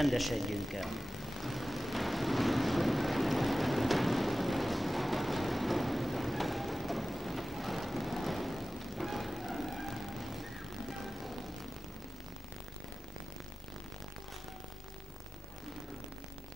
Csendesedjünk el.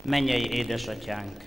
Mennyei édesatyánk,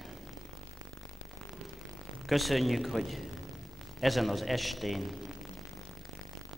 köszönjük, hogy ezen az estén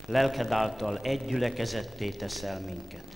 lelked által egy gyülekezetté teszel minket.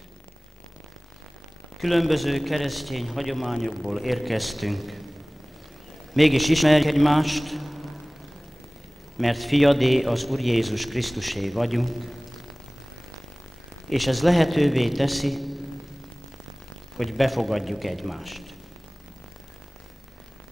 Különböző keresztény hagyományokból érkeztünk, mégis ismerjük egymást, mert fiadé az Úr Jézus Krisztusé vagyunk, és ez lehetővé teszi, hogy befogadjuk egymást.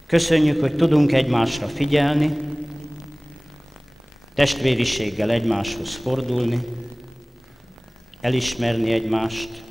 Köszönjük, hogy tudunk egymásra figyelni, testvériséggel egymáshoz fordulni, elismerni egymást,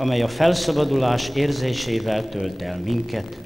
amely a felszabadulás érzésével tölt el minket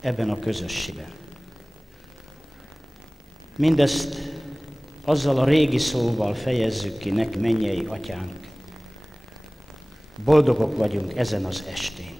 ebben a közösségben. Mindezt azzal a régi szóval fejezzük ki neki, mennyei atyánk. Boldogok vagyunk ezen az estén.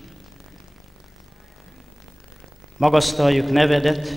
Magasztaljuk nevedet,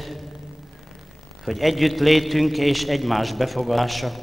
hogy együtt létünk és egymás befogadása,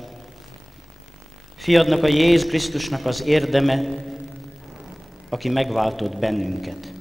fiadnak a Jézus Krisztusnak az érdeme, aki megváltott bennünket.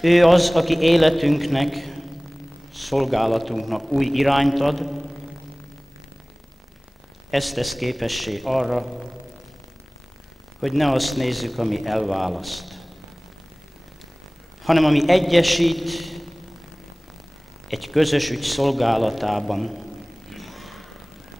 Ő az, aki életünknek, szolgálatunknak új irányt ad, ezt tesz képessé arra, hogy ne azt nézzük, ami elválaszt, hanem ami egyesít egy közös ügy szolgálatában,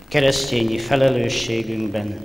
keresztényi felelősségünkben,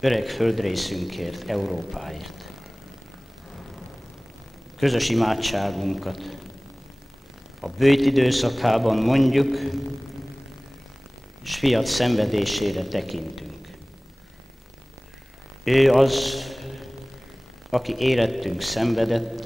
öreg földrészünkért, Európáért. Közös imádságunkat a bőt időszakában mondjuk, és fiat szenvedésére tekintünk. Ő az, aki érettünk szenvedett,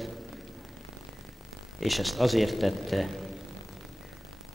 és ezt azért tette,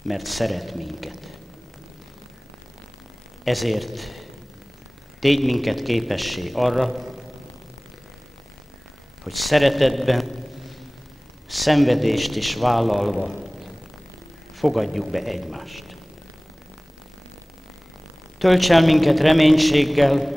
mert szeret minket. Ezért tégy minket képessé arra, hogy szeretetben, szenvedést is vállalva fogadjuk be egymást. Tölts el minket reménységgel,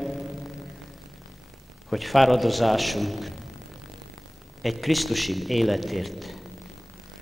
hogy fáradozásunk egy Krisztusi életért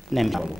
nem való.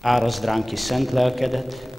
Árazd ránk ki szent lelkedet,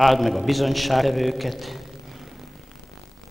áld meg a bizonyságevőket,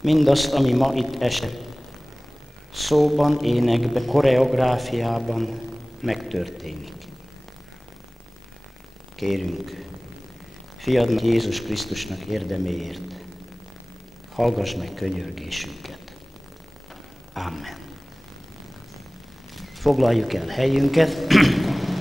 mindazt, ami ma itt esett, szóban, énekben, koreográfiában megtörténik. Kérünk, fiadnak Jézus Krisztusnak érdeméért, hallgass meg könyörgésünket. Amen. Foglaljuk el helyünket.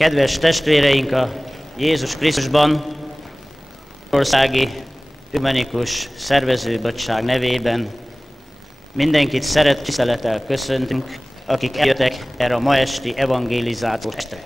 Kedves testvéreink a Jézus Krisztusban, országi Ökumenikus Szervezőbizottság nevében mindenkit szeret tisztelettel köszöntünk, akik eljöttek erre a ma esti evangélizációs estre.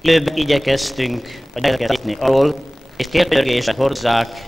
Időben igyekeztünk a gyereket látni arról, és kérdőgésre hozzák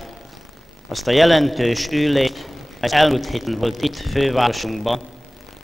azt a jelentős ülést, az elmúlt héten volt itt fővárosunkban,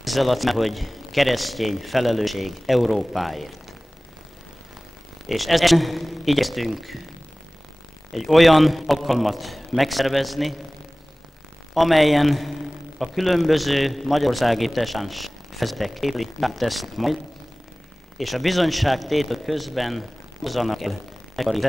ezzel a hogy keresztény felelősség Európáért. És ezen igyekeztünk egy olyan alkalmat megszervezni, amelyen a különböző magyarországi tesáns fezetek épít tesznek majd, és a bizonyság tétel közben hozzanak el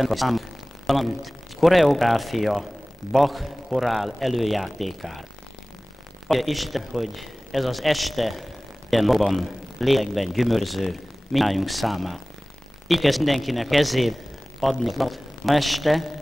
a számok, valamint koreográfia Bach korál előjátékár. Adja Isten, hogy ez az este ilyen magban, lélekben gyümörző minnyájunk számára. Így kezd mindenkinek kezébe adni ma este,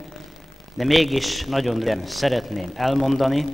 de mégis nagyon röviden szeretném elmondani,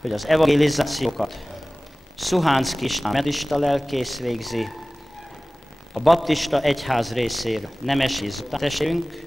hogy az evangelizációkat Szuhánszki István medista lelkész végzi, a baptista egyház részéről Nemesi Zotásünk,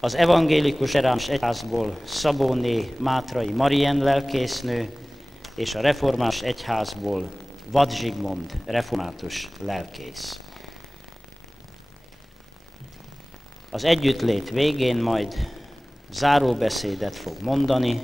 az evangélikus Eráns egyházból Szabóné Mátrai Marien lelkésznő, és a reformás egyházból Vad Zsigmond református lelkész. Az együttlét végén majd záróbeszédet fog mondani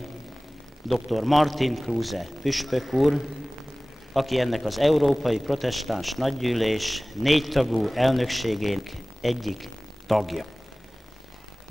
dr. Martin Kruse püspök úr, aki ennek az Európai Protestáns Nagygyűlés négytagú elnökségének egyik tagja.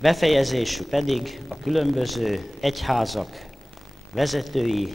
Befejezésű pedig a különböző egyházak vezetői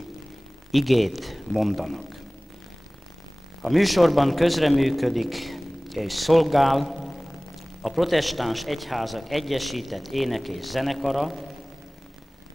igét mondanak. A műsorban közreműködik és szolgál a protestáns egyházak egyesített ének és zenekara,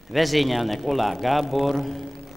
vezényelnek Olá Gábor,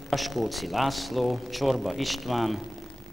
Askóci László, Csorba István,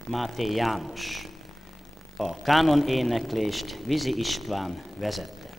Máté János. A kánon éneklést Vizi István vezette.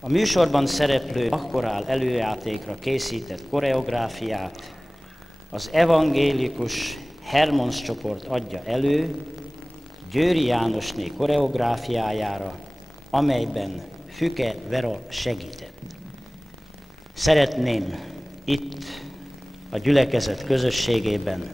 A műsorban szereplő akkorál előjátékra készített koreográfiát az evangélikus Hermons csoport adja elő Győri Jánosné koreográfiájára, amelyben Füke Vera segített. Szeretném itt a gyülekezet közösségében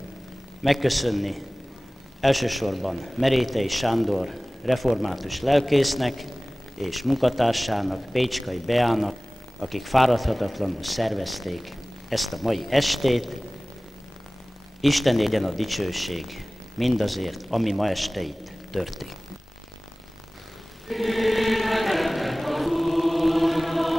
megköszönni elsősorban Merétei Sándor református lelkésznek és munkatársának, Pécskai Beának, akik fáradhatatlanul szervezték ezt a mai estét. Isten legyen a dicsőség mindazért, ami ma este itt történt. Amen.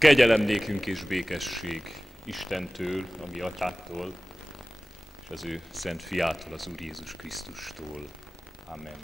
Kegyelem nékünk és békesség Istentől, a mi atyától, és az ő szent fiától, az Úr Jézus Krisztustól. Amen.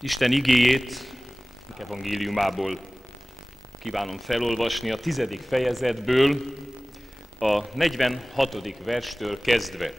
Isten igéjét evangéliumából kívánom felolvasni a tizedik fejezetből, a 46. verstől kezdve.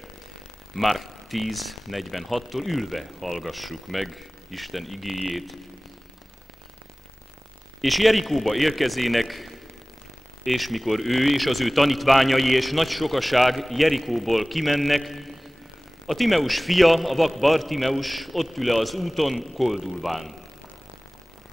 Már 10.46-tól ülve hallgassuk meg Isten igéjét. És Jerikóba érkezének, és mikor ő és az ő tanítványai és nagy sokaság Jerikóból kimennek, a Timeus fia, a vak Bartimeus ott ül az úton koldulván.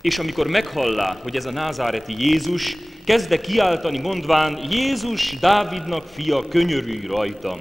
És amikor meghallá, hogy ez a názáreti Jézus, kezdte kiáltani, mondván, Jézus, Dávidnak fia, könyörülj rajtam.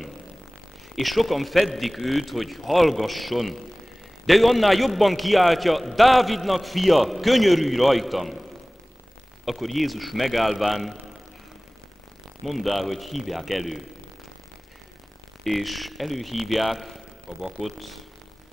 És sokan feddik őt, hogy hallgasson. De ő annál jobban kiáltja, Dávidnak fia, könyörülj rajtam. Akkor Jézus megállván mondá, hogy hívják elő. És előhívják a vakot,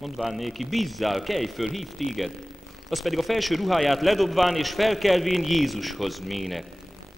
mondván néki, bízzál, kelj föl, hív téged. Az pedig a felső ruháját ledobván és felkelvén Jézushoz méne.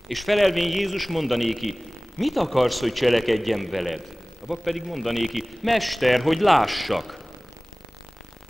És felelvén Jézus mondanéki, mit akarsz, hogy cselekedjem veled? A vak pedig mondanéki, Mester, hogy lássak.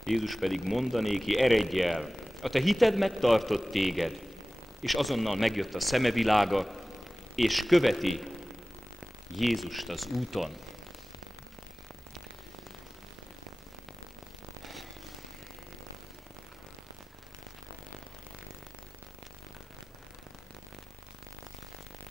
Jézus pedig mondanéki, eredj el, a te hited megtartott téged, és azonnal megjött a szemevilága, és követi Jézust az úton.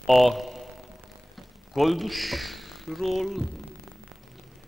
A koldusról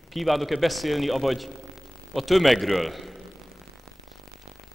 kívánok-e beszélni, avagy a tömegről?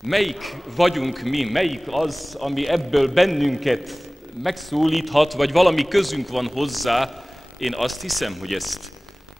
Melyik vagyunk mi, melyik az, ami ebből bennünket megszólíthat, vagy valami közünk van hozzá? Én azt hiszem, hogy ezt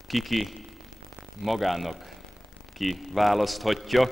kiki magának ki választhatja.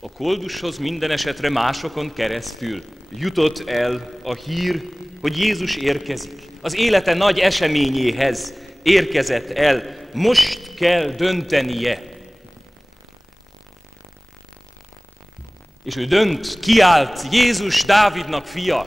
A koldushoz minden esetre másokon keresztül jutott el a hír, hogy Jézus érkezik. Az élete nagy eseményéhez érkezett el. Most kell döntenie. És ő dönt, kiált, Jézus Dávidnak fia,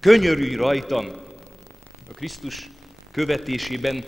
könyörülj rajtam. A Krisztus követésében,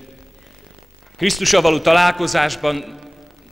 Krisztussal való találkozásban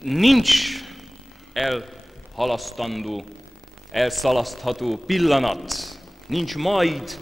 nincs elhalasztandó, elszalasztható pillanat, nincs majd,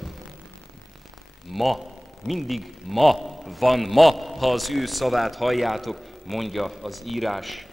ma, mindig ma van ma, ha az ő szavát halljátok, mondja az írás.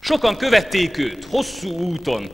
Sokan követték őt hosszú úton.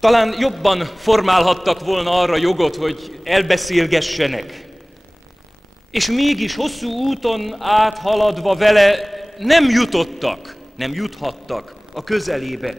Talán jobban formálhattak volna arra jogot, hogy elbeszélgessenek. És mégis hosszú úton áthaladva vele nem jutottak, nem juthattak a közelébe.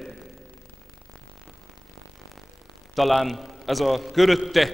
Talán ez a körötte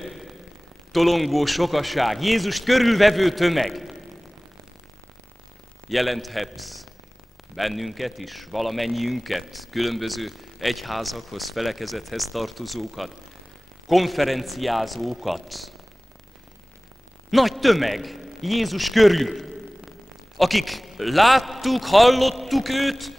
tolongó sokaság, Jézust körülvevő tömeg jelenthet bennünket is, valamennyiünket, különböző egyházakhoz, felekezethez tartozókat, konferenciázókat. Nagy tömeg Jézus körül, akik láttuk, hallottuk őt,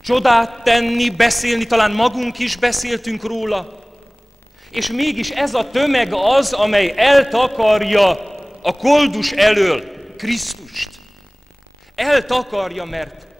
csodát tenni, beszélni, talán magunk is beszéltünk róla, és mégis ez a tömeg az, amely eltakarja a koldus elől Krisztust. Eltakarja, mert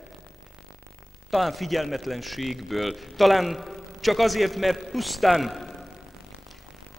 talán figyelmetlenségből, talán csak azért, mert pusztán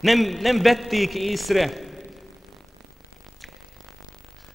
nem, nem vették észre,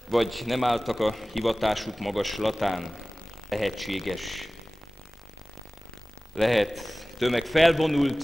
vagy nem álltak a hivatásuk magaslatán, lehetséges. Lehet, tömeg felvonult,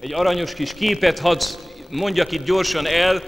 egy aranyos kis képet hadd mondjak itt gyorsan el.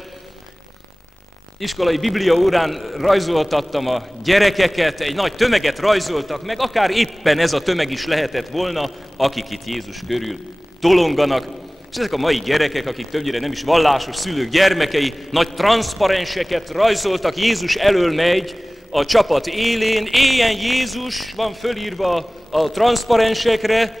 Iskolai biblia órán rajzoltattam a gyerekeket, egy nagy tömeget rajzoltak meg, akár éppen ez a tömeg is lehetett volna, akik itt Jézus körül tolonganak. És ezek a mai gyerekek, akik többnyire nem is vallásos szülők gyermekei, nagy transzparenseket rajzoltak, Jézus elől megy a csapat élén, éljen Jézus, van fölírva a transzparensekre,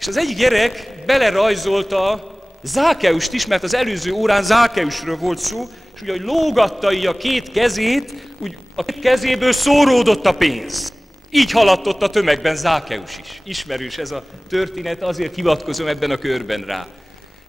és az egyik gyerek belerajzolta Zákeust is, mert az előző órán Zákeusról volt szó, és ugye, hogy lógatta így a két kezét, úgy a kezéből szóródott a pénz. Így haladt ott a tömegben Zákeus is. Ismerős ez a történet, azért hivatkozom ebben a körben rá.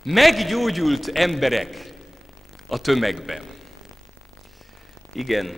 Meggyógyult emberek a tömegben. Igen,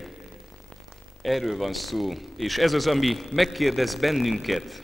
erről van szó, és ez az, ami megkérdez bennünket,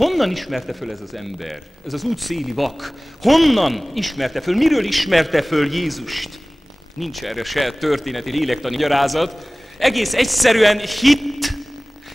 Honnan ismerte föl ez az ember, ez az útszéli vak? Honnan ismerte föl, miről ismerte föl Jézust? Nincs erre se történeti lélektani gyarázat. Egész egyszerűen hit,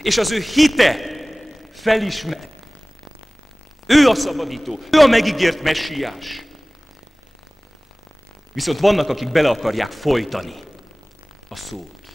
és az ő hite felismer. Ő a szabadító, ő a megígért messiás. Viszont vannak, akik bele akarják folytani a szót.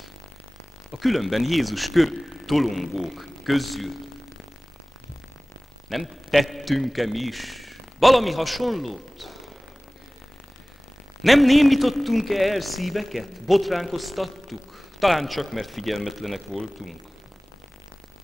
A különben Jézus kör tolongók közül. Nem tettünk-e mi is valami hasonlót? Nem némítottunk-e el szíveket? Botránkoztattuk? Talán csak, mert figyelmetlenek voltunk.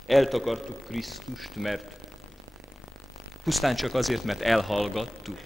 Eltakartuk Krisztust, mert pusztán csak azért, mert elhallgattuk.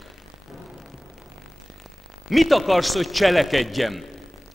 Mit akarsz, hogy cselekedjem?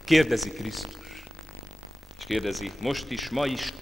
Kérdezi Krisztus. És kérdezi, most is, ma is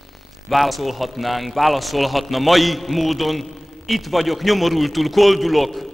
válaszolhatnánk, válaszolhatna mai módon, itt vagyok, nyomorultul, koldulok,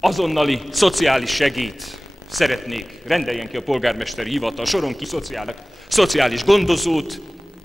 azonnali szociális segít szeretnék, rendeljen ki a polgármesteri hivatal, soron ki szociális, szociális gondozót,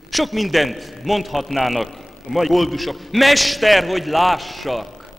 sok mindent mondhatnának a mai koldusok. Mester, hogy lássak!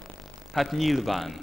Hát nyilván,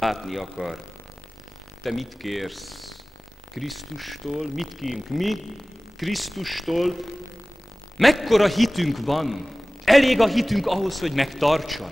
látni akar. Te mit kérsz? Krisztustól? Mit kérünk mi? Krisztustól? Mekkora hitünk van? Elég a hitünk ahhoz, hogy megtartson?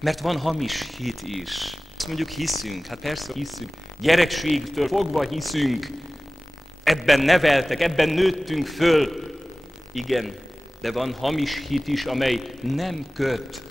Mert van hamis hit is. Azt mondjuk hiszünk, hát persze hiszünk. Gyerekségtől fogva hiszünk. Ebben neveltek, ebben nőttünk föl. Igen, de van hamis hit is, amely nem köt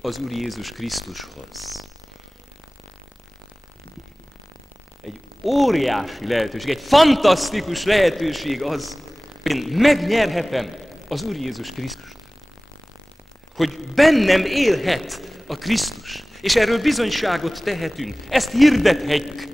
az Úr Jézus Krisztushoz. Egy óriási lehetőség, egy fantasztikus lehetőség az, én megnyerhetem az Úr Jézus Krisztust. Hogy bennem élhet a Krisztus. És erről bizonyságot tehetünk. Ezt hirdethetjük.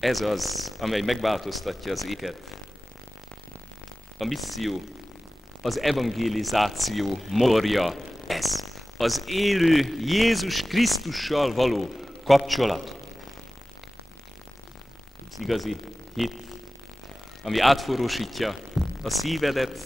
Ez az, amely megváltoztatja az éket. A misszió, az evangelizáció morja. Ez az élő Jézus Krisztussal való kapcsolat. Az igazi hit, ami átforrósítja a szívedet,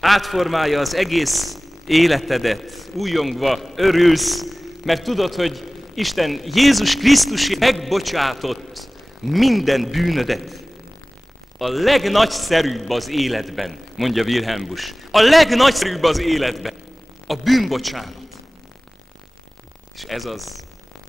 átformálja az egész életedet, újongva örülsz, mert tudod, hogy Isten Jézus Krisztus megbocsátott minden bűnödet. A legnagyszerűbb az életben, mondja Wilhelm Busch. A legnagyszerűbb az életben. A bűnbocsánat. És ez az,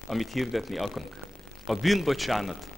amit hirdetni akarunk. A bűnbocsánat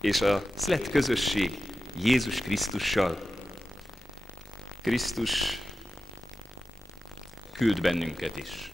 és a szlet közösség Jézus Krisztussal. Krisztus küld bennünket is.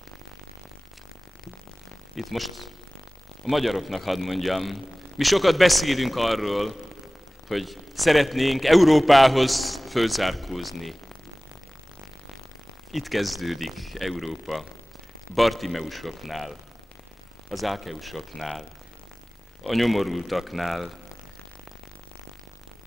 Itt most a magyaroknak hadd mondjam, mi sokat beszélünk arról, hogy szeretnénk Európához fölzárkózni. Itt kezdődik Európa, Bartimeusoknál, az Ákeusoknál, a nyomorultaknál,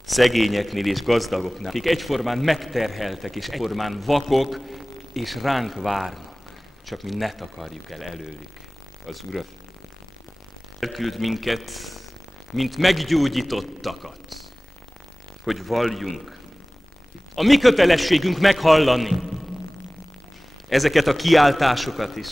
szegényeknél és gazdagoknál, akik egyformán megterheltek és egyformán vakok, és ránk várnak, csak mi ne takarjuk el előlük az Urat. Elküld minket, mint meggyógyítottakat, hogy valljunk. A mi kötelességünk meghallani ezeket a kiáltásokat is.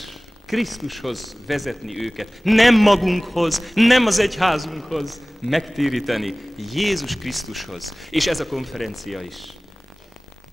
Krisztushoz vezetni őket, nem magunkhoz, nem az egyházunkhoz, megtéríteni Jézus Krisztushoz. És ez a konferencia is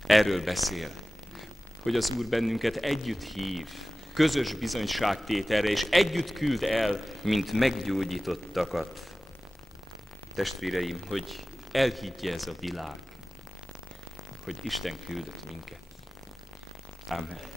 erről beszél hogy az Úr bennünket együtt hív, közös bizonyságtételre, és együtt küld el, mint meggyógyítottakat. Testvéreim, hogy elhiggye ez a világ, hogy Isten küldött minket. Amen.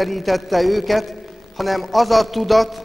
Erősítette őket, hanem az a tudat,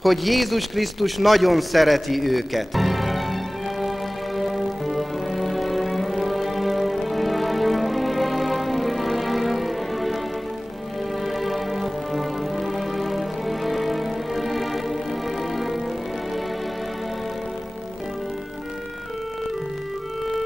hogy Jézus Krisztus nagyon szereti őket.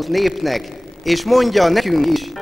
népnek, és mondja nekünk is,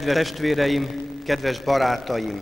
Kedves testvéreim, kedves barátaim!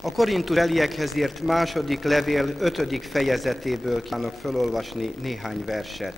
A Korintus eliekhez írt második levél ötödik fejezetéből kívánok felolvasni néhány verset,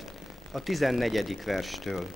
a tizennegyedik verstől.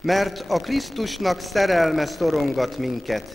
Mert a Krisztusnak szerelme szorongat minket,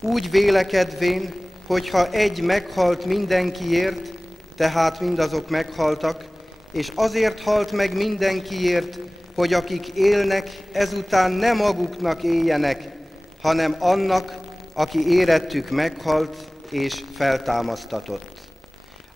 úgy vélekedvén, hogyha egy meghalt mindenkiért, tehát mindazok meghaltak, és azért halt meg mindenkiért, hogy akik élnek, ezután nem maguknak éljenek, hanem annak, aki érettük meghalt és feltámasztatott.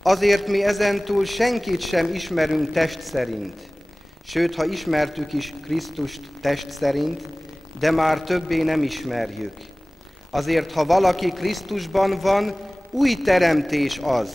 Azért mi ezentúl senkit sem ismerünk test szerint, sőt, ha ismertük is Krisztust test szerint, de már többé nem ismerjük. Azért, ha valaki Krisztusban van, új teremtés az.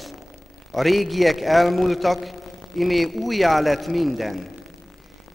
A régiek elmúltak, imé újjá lett minden.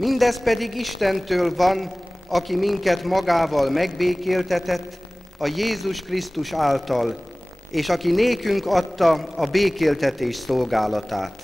Mindez pedig Istentől van, aki minket magával megbékéltetett a Jézus Krisztus által, és aki nékünk adta a békéltetés szolgálatát.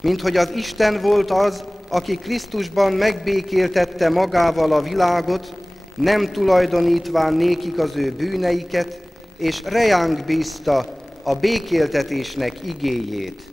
Mint hogy az Isten volt az, aki Krisztusban megbékéltette magával a világot, nem tulajdonítván nékik az ő bűneiket, és rejánk bízta a békéltetésnek igéjét.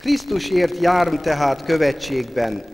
Krisztusért járunk tehát követségben,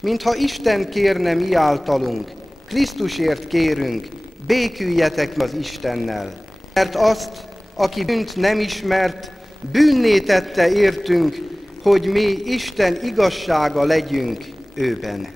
mintha Isten kérne mi általunk, Krisztusért kérünk, béküljetek az Istennel. Mert azt, aki bűnt nem ismert, bűnné tette értünk, hogy mi Isten igazsága legyünk őben.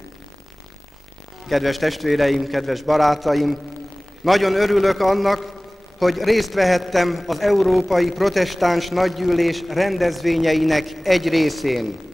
Kedves testvéreim, kedves barátaim, nagyon örülök annak, hogy részt vehettem az Európai Protestáns Nagygyűlés rendezvényeinek egy részén.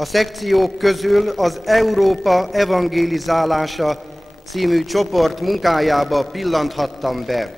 A szekciók közül az Európa evangélizálása című csoport munkájába pillanthattam be.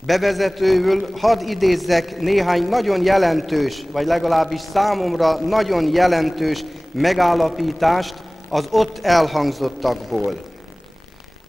Bevezetőül hadd idézzek néhány nagyon jelentős, vagy legalábbis számomra nagyon jelentős megállapítást az ott elhangzottakból.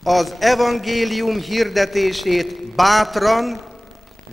Az evangélium hirdetését bátran,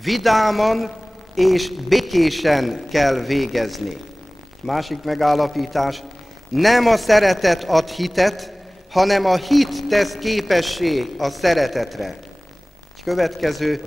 vidáman és békésen kell végezni. Másik megállapítás, nem a szeretet ad hitet, hanem a hit tesz képessé a szeretetre. Egy következő,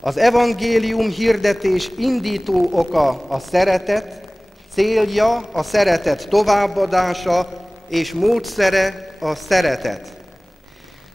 az evangélium hirdetés indító oka a szeretet, célja a szeretet továbbadása, és módszere a szeretet.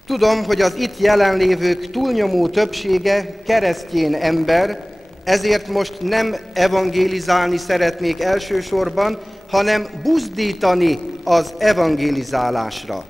Tudom, hogy az itt jelenlévők túlnyomó többsége keresztjén ember, ezért most nem evangélizálni szeretnék elsősorban, hanem buzdítani az evangélizálásra.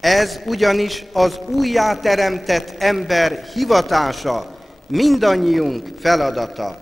Ez ugyanis az újjáteremtett ember hivatása, mindannyiunk feladata.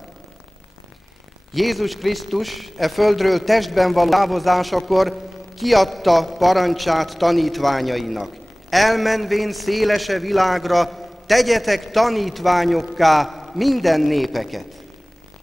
Jézus Krisztus e földről testben való távozásakor kiadta parancsát tanítványainak. Elmenvén szélese világra, tegyetek tanítványokká minden népeket.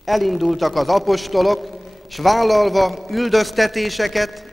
Elindultak az apostolok, s vállalva üldöztetéseket,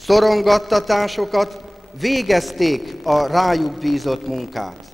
szorongattatásokat, végezték a rájuk bízott munkát.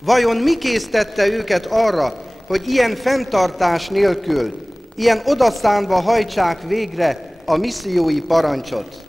Vajon mi késztette őket arra, hogy ilyen fenntartás nélkül, ilyen odaszánva hajtsák végre a missziói parancsot?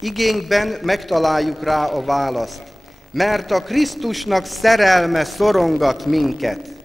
Igényben megtaláljuk rá a választ, mert a Krisztusnak szerelme szorongat minket.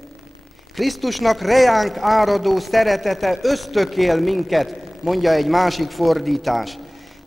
Krisztusnak reánk áradó szeretete ösztökél minket, mondja egy másik fordítás.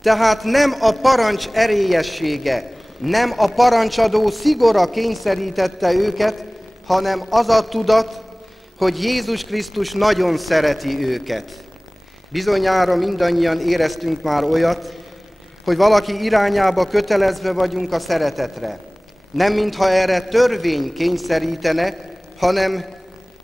Tehát nem a parancs erélyessége, nem a parancsadó szigora kényszerítette őket, hanem az a tudat, hogy Jézus Krisztus nagyon szereti őket. Bizonyára mindannyian éreztünk már olyat, hogy valaki irányába kötelezve vagyunk a szeretetre. Nem mintha erre törvény kényszerítene, hanem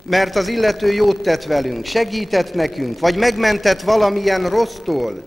mert az illető jót tett velünk, segített nekünk, vagy megmentett valamilyen rossztól.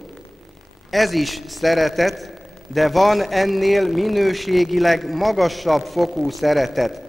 Ez is szeretet, de van ennél minőségileg magasabb fokú szeretet,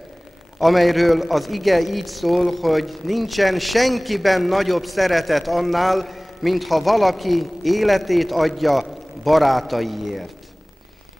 amelyről az ige így szól, hogy nincsen senkiben nagyobb szeretet annál, mintha valaki életét adja barátaiért.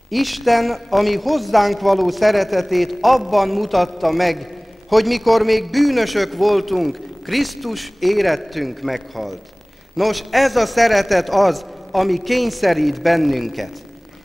Isten, ami hozzánk való szeretetét abban mutatta meg, hogy mikor még bűnösök voltunk, Krisztus érettünk meghalt. Nos, ez a szeretet az, ami kényszerít bennünket.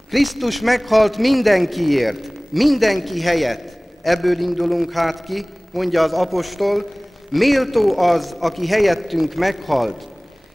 Krisztus meghalt mindenkiért, mindenki helyett. Ebből indulunk hát ki, mondja az apostol, méltó az, aki helyettünk meghalt,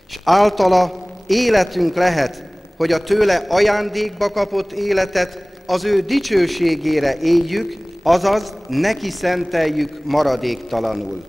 és általa életünk lehet, hogy a tőle ajándékba kapott életet az ő dicsőségére éljük, azaz neki szenteljük maradéktalanul.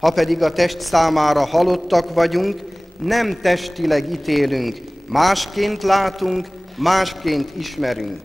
Ha pedig a test számára halottak vagyunk, nem testileg ítélünk, másként látunk, másként ismerünk.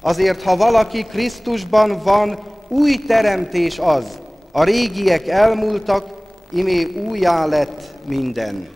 Azért, ha valaki Krisztusban van, új teremtés az, a régiek elmúltak, imé újjá lett minden.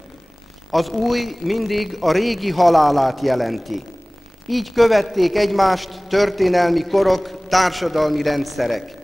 Az új mindig a régi halálát jelenti. Így követték egymást történelmi korok, társadalmi rendszerek.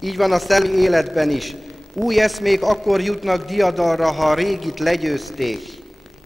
Így van a szellemi életben is. Új eszmék akkor jutnak diadalra, ha a régit legyőzték.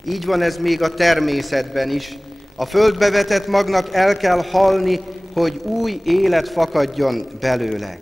Így van ez még a természetben is. A földbe vetett magnak el kell halni, hogy új élet fakadjon belőle.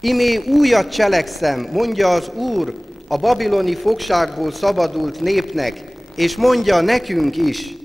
Imé újat cselekszem, mondja az Úr a babiloni fogságból szabadult népnek, és mondja nekünk is,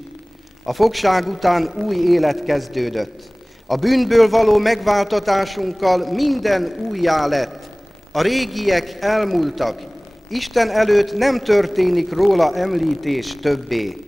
a fogság után új élet kezdődött. A bűnből való megváltatásunkkal minden újjá lett. A régiek elmúltak. Isten előtt nem történik róla említés többé.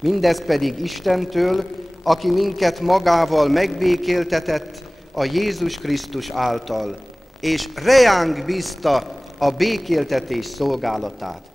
Mindez pedig Istentől, aki minket magával megbékéltetett a Jézus Krisztus által, és reánk bízta a békéltetés szolgálatát.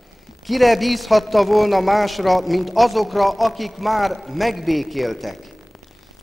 Kire bízhatta volna másra, mint azokra, akik már megbékéltek?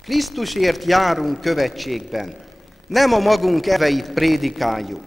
Krisztusért járunk követségben, nem a magunk eveit prédikáljuk.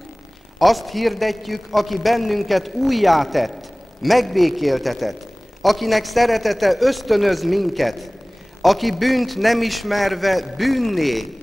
Azt hirdetjük, aki bennünket újjátett, megbékéltetett, akinek szeretete ösztönöz minket, aki bűnt nem ismerve bűnné,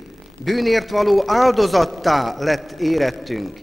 bűnért való áldozattá lett érettünk.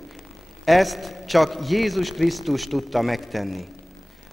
Ezt csak Jézus Krisztus tudta megtenni.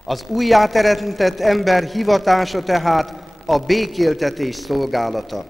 Az újjáteremtett ember hivatása tehát a békéltetés szolgálata.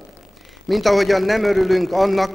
Mint ahogyan nem örülünk annak,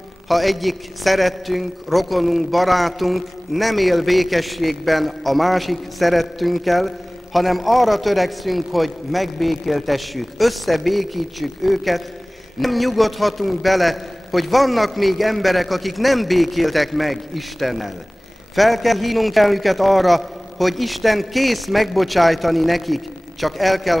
ha egyik szerettünk, rokonunk, barátunk nem él békességben a másik szerettünkkel, hanem arra törekszünk, hogy megbékéltessük, összebékítsük őket, nem nyugodhatunk bele, hogy vannak még emberek, akik nem békéltek meg Istennel. Fel kell hívnunk el őket arra, hogy Isten kész megbocsájtani nekik, csak el kell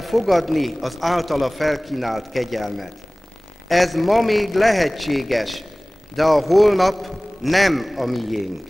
fogadni az általa felkínált kegyelmet. Ez ma még lehetséges, de a holnap nem a miénk.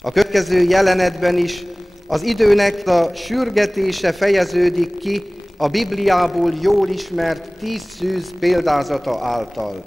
A következő jelenetben is az időnek a sürgetése fejeződik ki a Bibliából jól ismert tíz szűz példázata által.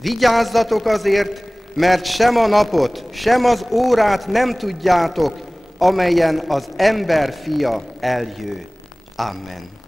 Vigyázzatok azért, mert sem a napot, sem az órát nem tudjátok, amelyen az ember fia eljő. Amen.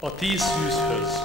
A tíz szűzhöz,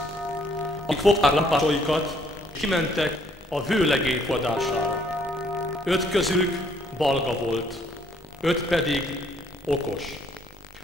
akik fogták lámpásaikat, kimentek a vőlegény fogadására. Öt közülük balga volt, öt pedig okos.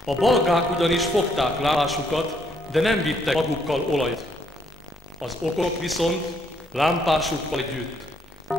A balgák ugyanis fogták lámpásukat, de nem vittek magukkal olajat. Az okok viszont lámpásukkal együtt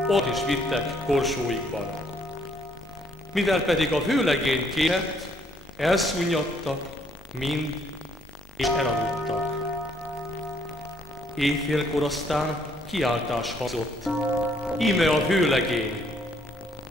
ott is vittek korsóikban. Mivel pedig a vőlegény kérett, elszunnyadtak mind, és elaludtak. Éjfélkor aztán kiáltás hazott. Íme a vőlegény,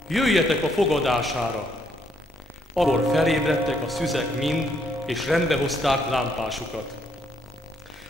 jöjjetek a fogadására. Akkor felébredtek a szüzek mind, és rendbehozták lámpásukat.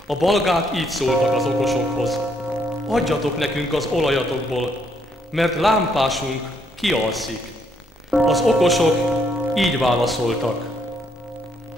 A balgák így szóltak az okosokhoz. Adjatok nekünk az olajatokból, mert lámpásunk kialszik. Az okosok így válaszoltak.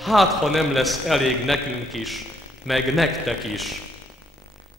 Hát, ha nem lesz elég nekünk is, meg nektek is.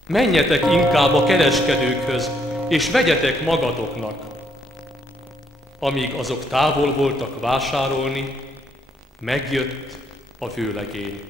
Menjetek inkább a kereskedőkhöz, és vegyetek magatoknak. Amíg azok távol voltak vásárolni, megjött a vőlegény,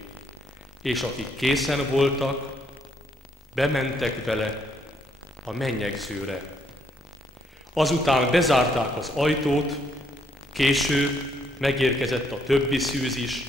és akik készen voltak, bementek vele a mennyegzőre. Azután bezárták az ajtót, később megérkezett a többi szűz is,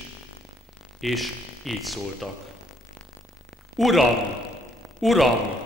és így szóltak. Uram, Uram,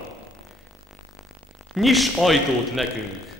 nyiss ajtót nekünk!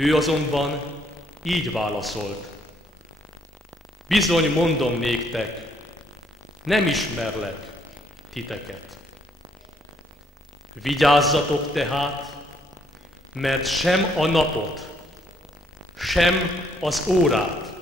Ő azonban így válaszolt. Bizony mondom néktek, nem ismerlek titeket. Vigyázzatok tehát, mert sem a napot, sem az órát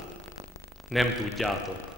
nem tudjátok.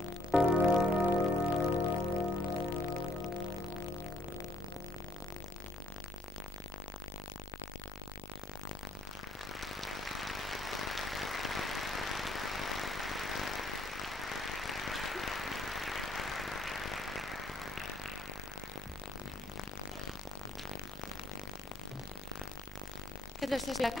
Kedves testvérek,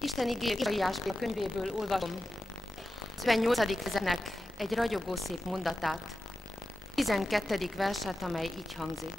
Isten Isaiás könyvéből olvasom 58. fejezetnek egy ragyogó szép mondatát, 12. verset, amely így hangzik.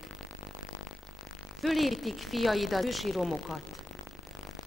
Fölépítik a ősi romokat,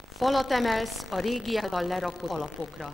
falat emelsz a régi lerakott alapokra.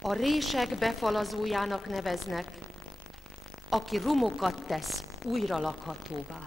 A rések befalazójának neveznek, aki romokat tesz újra lakhatóvá.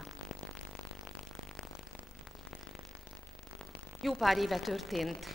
Jó pár éve történt.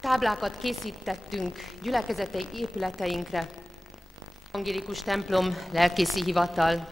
Táblákat készítettünk gyülekezetei épületeinkre. Angélikus templom, lelkészi hivatal,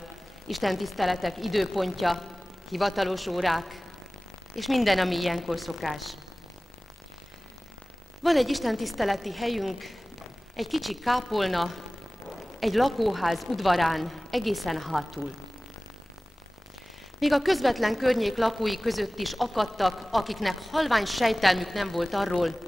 istentiszteletek időpontja, hivatalos órák, és minden, ami ilyenkor szokás. Van egy istentiszteleti helyünk, egy kicsi kápolna, egy lakóház udvarán, egészen hátul. Még a közvetlen környék lakói között is akadtak, akiknek halvány sejtelmük nem volt arról,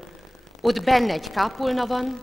ott benne egy kápolna van,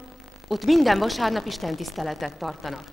ott minden vasárnap Isten tiszteletet tartanak.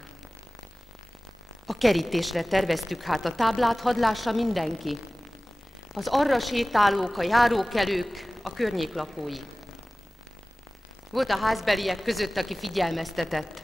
A kerítésre terveztük hát a táblát, hadlásra mindenki. Az arra sétálók, a járókelők, a környék lakói. Volt a házbeliek között, aki figyelmeztetett.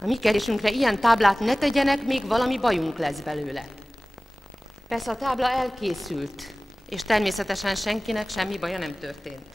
A mi kerésünkre ilyen táblát ne tegyenek, még valami bajunk lesz belőle. Persze a tábla elkészült, és természetesen senkinek semmi baja nem történt.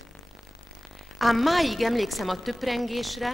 Ám máig emlékszem a töprengésre,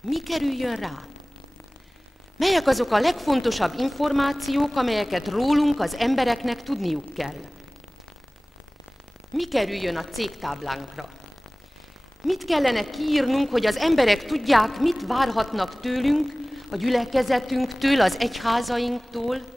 mi kerüljön rá? Melyek azok a legfontosabb információk, amelyeket rólunk az embereknek tudniuk kell? Mi kerüljön a cégtáblánkra? Mit kellene kiírnunk, hogy az emberek tudják, mit várhatnak tőlünk, a gyülekezetünktől, az egyházainktól,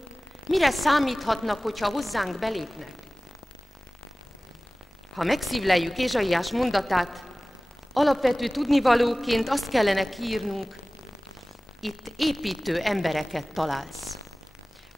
Mire számíthatnak, hogyha hozzánk belépnek? Ha megszívleljük Ézsaiás mondatát, alapvető tudnivalóként azt kellene kiírnunk, itt építő embereket találsz.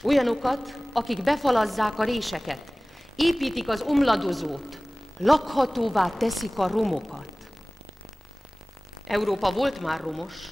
Olyanokat, akik befalazzák a réseket, építik az omladozót, lakhatóvá teszik a romokat. Európa volt már romos,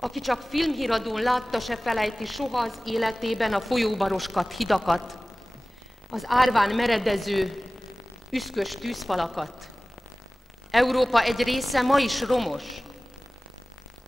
aki csak filmhíradón látta, se felejti soha az életében a folyóbaroskat, hidakat, az árván meredező, üszkös tűzfalakat. Európa egy része ma is romos.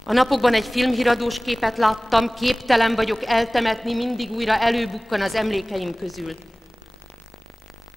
A napokban egy filmhíradós képet láttam, képtelen vagyok eltemetni, mindig újra előbukkan az emlékeim közül.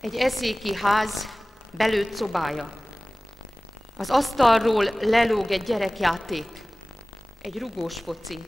Egy eszéki ház, belőtt szobája. Az asztalról lelóg egy gyerekjáték egy rugós foci.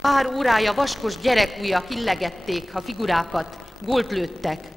Pár órája vaskos gyerekújak illegették a figurákat, gólt lőttek.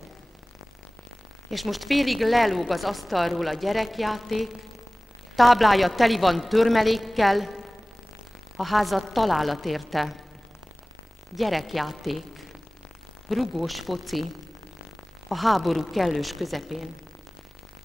És most félig lelóg az asztalról a gyerekjáték, táblája teli van törmelékkel, a házat találat érte. Gyerekjáték, rugós foci, a háború kellős közepén.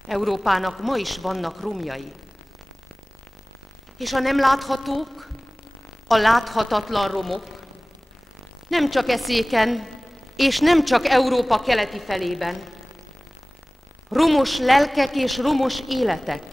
Európának ma is vannak romjai. És a nem láthatók, a láthatatlan romok, nem csak eszéken, és nem csak Európa keleti felében. Romos lelkek és romos életek,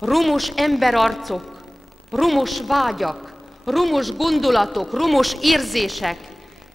romos emberarcok, romos vágyak, romos gondolatok, romos érzések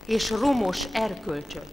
és romos erkölcsök.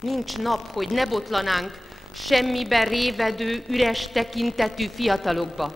Nincs nap, hogy ne botlanánk semmiben révedő, üres tekintetű fiatalokba,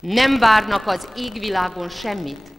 nem várnak az égvilágon semmit.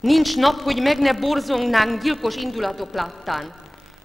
Nincs nap, hogy meg ne borzongnánk gyilkos indulatok láttán,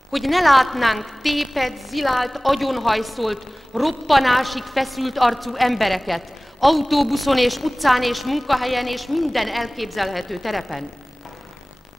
hogy ne látnánk tépet, zilált, agyonhajszolt, roppanásig feszült arcú embereket, autóbuszon és utcán és munkahelyen és minden elképzelhető terepen.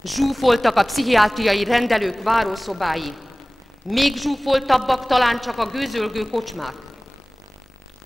Zsúfoltak a pszichiátriai rendelők várószobái, még zsúfoltabbak talán csak a gőzölgő kocsmák.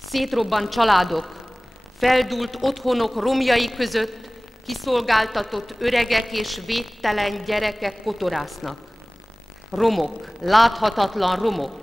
Szétrobban családok, feldult otthonok romjai között kiszolgáltatott öregek és védtelen gyerekek kotorásznak. Romok, láthatatlan romok.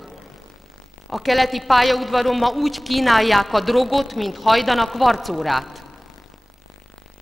A keleti pályaudvaron ma úgy kínálják a drogot, mint hajdanak varcórát.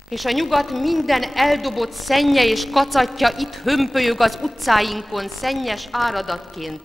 És a nyugat minden eldobott szennye és kacatja itt hömpölyög az utcáinkon szennyes áradatként,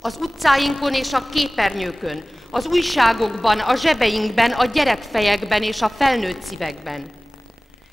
az utcáinkon és a képernyőkön, az újságokban, a zsebeinkben, a gyerekfejekben és a felnőtt szívekben.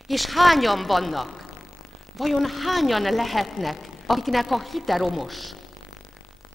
És hányan vannak? Vajon hányan lehetnek, akiknek a hite romos?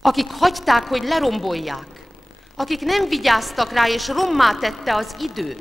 akik hagyták, hogy lerombolják, akik nem vigyáztak rá, és rommá tette az idő,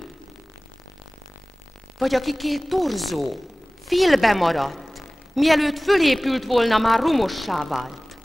vagy akiké torzó, félbe maradt, mielőtt fölépült volna, már romossá vált.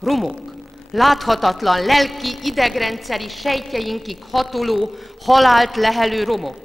Romok, láthatatlan lelki, idegrendszeri sejtjeinkig hatoló, halált lehelő romok.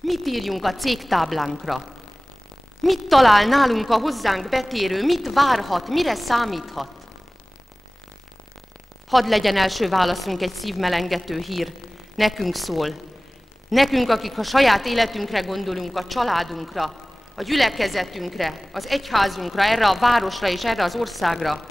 Mit írjunk a cégtáblánkra? Mit talál nálunk a hozzánk betérő? Mit várhat? Mire számíthat? Hadd legyen első válaszunk egy szívmelengető hír. Nekünk szól. Nekünk, akik a saját életünkre gondolunk, a családunkra, a gyülekezetünkre, az egyházunkra, erre a városra és erre az országra.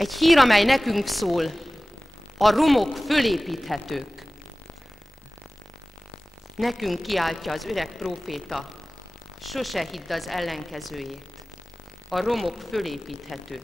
Egy hír, amely nekünk szól. A romok fölépíthetők. Nekünk kiáltja az öreg próféta, sose hidd az ellenkezőjét. A romok fölépíthetők.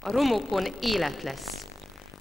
A romokon élet lesz.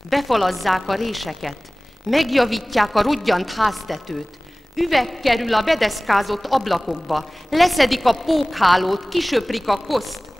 Befalazzák a réseket, megjavítják a rudjant háztetőt, üveg kerül a bedeszkázott ablakokba, leszedik a pókhálót, kisöprik a koszt.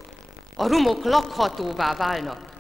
A romok lakhatóvá válnak.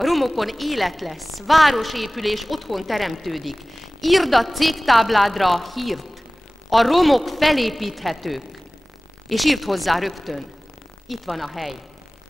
A romokon élet lesz, városépülés otthon teremtődik. Írd a cégtábládra a hírt. A romok felépíthetők. És írt hozzá rögtön, itt van a hely,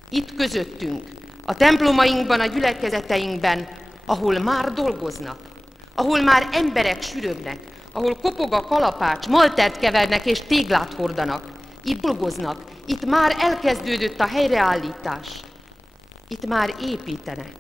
itt közöttünk, a templomainkban, a gyülekezeteinkben, ahol már dolgoznak, ahol már emberek sürögnek, ahol kopog a kalapács, maltert kevernek és téglát hordanak. Itt dolgoznak, itt már elkezdődött a helyreállítás. Itt már építenek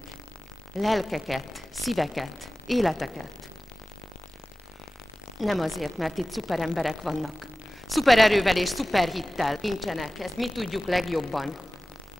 lelkeket, szíveket, életeket. Nem azért, mert itt szuperemberek vannak, szupererővel és szuperhittel nincsenek, ezt mi tudjuk legjobban.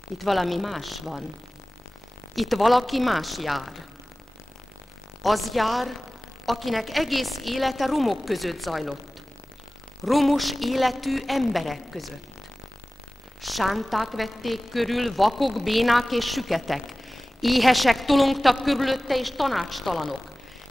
Itt valami más van. Itt valaki más jár. Az jár, akinek egész élete romok között zajlott. Romos életű emberek között. Sánták vették körül, vakok, bénák és süketek. Éhesek tolongtak körülötte és tanácstalanok.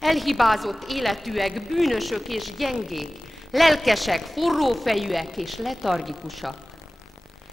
Elhibázott életűek, bűnösök és gyengék, lelkesek, forrófejűek és letargikusak.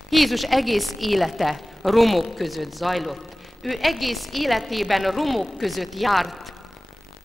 Jézus egész élete romok között zajlott. Ő egész életében romok között járt,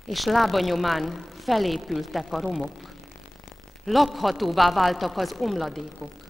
és lábanyomán felépültek a romok. Lakhatóvá váltak az omladékok.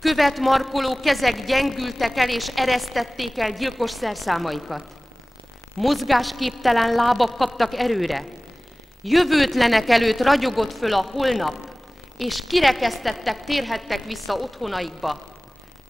Követ markoló kezek gyengültek el, és eresztették el gyilkos szerszámaikat. Mozgásképtelen lábak kaptak erőre, Jövőtlenek előtt ragyogott föl a holnap, és kirekesztettek, térhettek vissza otthonaikba.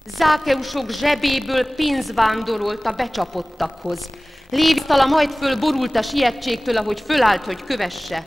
Zákeusok zsebéből pénz vándorolt a becsapottakhoz. Lévitala majd föl borult a sietségtől, ahogy fölállt, hogy kövesse.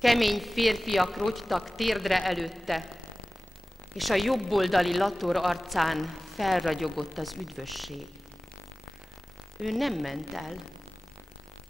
Kemény férfiak rogytak térdre előtte, és a jobboldali lator arcán felragyogott az üdvösség. Ő nem ment el.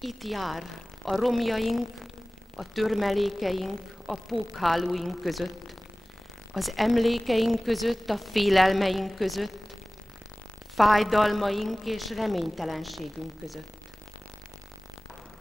Itt jár, a romjaink, a törmelékeink, a pókhálóink között, az emlékeink között, a félelmeink között, fájdalmaink és reménytelenségünk között.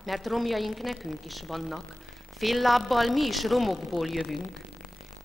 Mert romjaink nekünk is vannak, fél lábbal mi is romokból jövünk.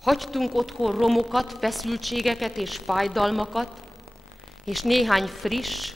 Hagytunk otthon romokat, feszültségeket és fájdalmakat, és néhány friss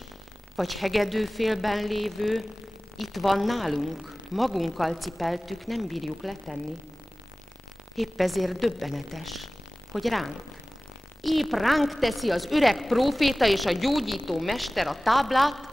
vagy hegedőfélben lévő itt van nálunk, magunkkal cipeltük, nem bírjuk letenni. Épp ezért döbbenetes, hogy ránk, épp ránk teszi az öreg próféta és a gyógyító mester a táblát,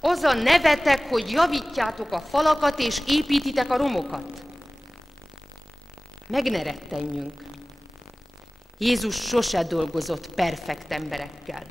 az a nevetek, hogy javítjátok a falakat és építitek a romokat. Meg ne rettenjünk. Jézus sose dolgozott perfekt emberekkel.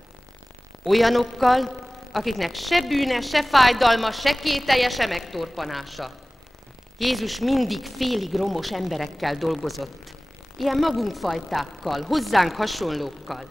Olyanokkal, akiknek se bűne, se fájdalma, se kételje, se megtorpanása. Jézus mindig félig romos emberekkel dolgozott. Ilyen magunk fajtákkal, hozzánk hasonlókkal.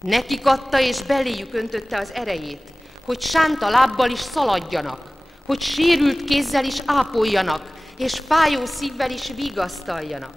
Nekik adta és beléjük öntötte az erejét, hogy sánta lábbal is szaladjanak, hogy sérült kézzel is ápoljanak, és fájó szívvel is vigasztaljanak.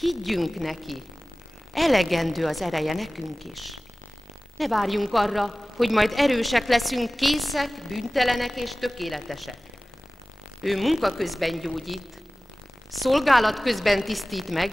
Higgyünk neki, elegendő az ereje nekünk is. Ne várjunk arra, hogy majd erősek leszünk, készek, büntelenek és tökéletesek. Ő munka közben gyógyít, szolgálat közben tisztít meg,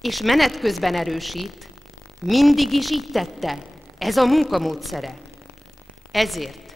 és menet közben erősít. Mindig is így tette. Ez a munkamódszere. Ezért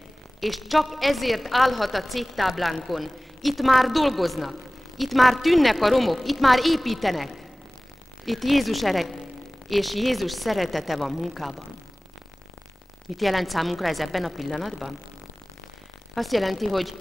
és csak ezért állhat a cégtáblánkon. Itt már dolgoznak, itt már tűnnek a romok, itt már építenek. Itt Jézus erek és Jézus szeretete van munkában. Mit jelent számunkra ez ebben a pillanatban? Azt jelenti, hogy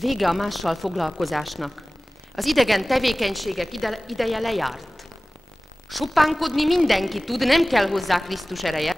vége a mással foglalkozásnak. Az idegen tevékenységek ide, ideje lejárt. Sopánkodni mindenki tud, nem kell hozzá Krisztus ereje.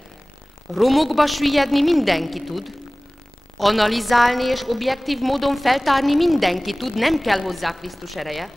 Romokba süllyedni mindenki tud. Analizálni és objektív módon feltárni mindenki tud, nem kell hozzá Krisztus ereje.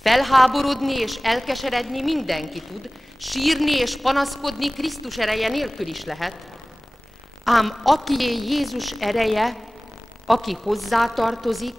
Felháborodni és elkeseredni mindenki tud, sírni és panaszkodni Krisztus ereje nélkül is lehet. Ám akié Jézus ereje, aki hozzátartozik,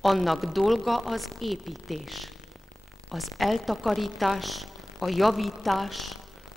annak dolga az építés, az eltakarítás, a javítás,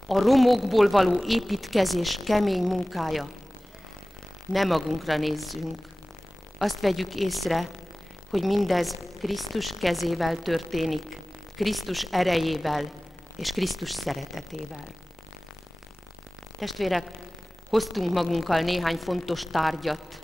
a romokból való építkezés kemény munkája. Ne magunkra nézzünk, azt vegyük észre, hogy mindez Krisztus kezével történik, Krisztus erejével és Krisztus szeretetével. Testvérek, hoztunk magunkkal néhány fontos tárgyat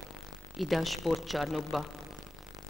ide a sportcsarnokba.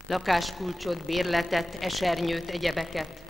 Lakáskulcsot, bérletet, esernyőt, egyebeket.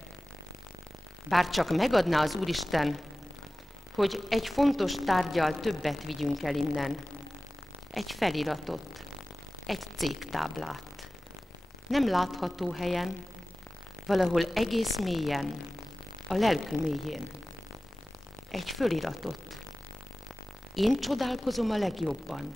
Bár csak megadná az Úristen, hogy egy fontos tárgyal többet vigyünk el innen. Egy feliratot, egy cégtáblát. Nem látható helyen, valahol egész mélyen, a lelkünk mélyén. Egy föliratot. Én csodálkozom a legjobban.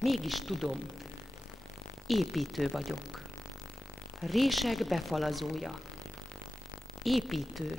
Mégis tudom, építő vagyok. Rések befalazója. Építő,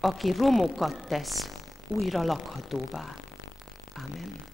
aki romokat tesz újra lakhatóvá. Amen.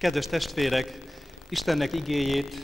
Kedves testvérek, Istennek igéjét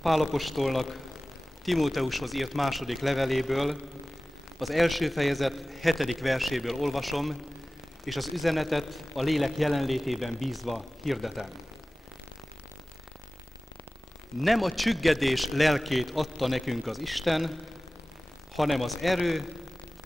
Pálapostolnak Timóteushoz írt második leveléből, az első fejezet hetedik verséből olvasom, és az üzenetet a lélek jelenlétében bízva hirdetem. Nem a csüggedés lelkét adta nekünk az Isten, hanem az erő,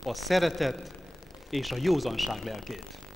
a szeretet és a józanság lelkét.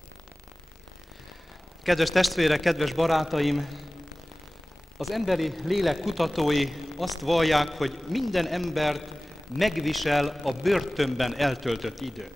Kedves testvérek, kedves barátaim, az emberi lélek kutatói azt vallják, hogy minden embert megvisel a börtönben eltöltött idő.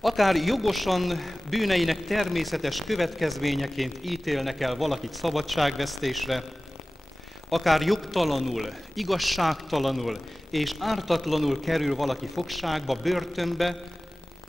Akár jogosan bűneinek természetes következményeként ítélnek el valakit szabadságvesztésre, akár jogtalanul, igazságtalanul és ártatlanul kerül valaki fogságba, börtönbe,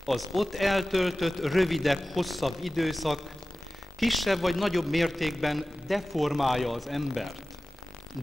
az ott eltöltött rövidebb, hosszabb időszak kisebb vagy nagyobb mértékben deformálja az embert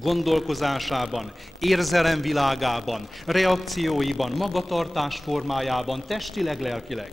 gondolkozásában, érzelemvilágában, reakcióiban, magatartás formájában, testileg, lelkileg.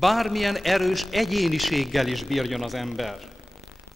Bármilyen erős egyéniséggel is bírjon az ember,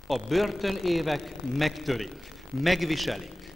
a börtön évek megtörik, megviselik.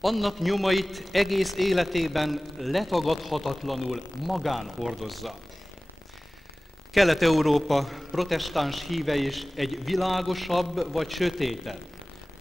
Annak nyomait egész életében letagadhatatlanul magán hordozza. Kelet-Európa protestáns híve is egy világosabb vagy sötétebb,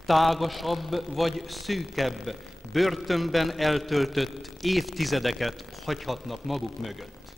tágasabb vagy szűkebb börtönben eltöltött évtizedeket hagyhatnak maguk mögött.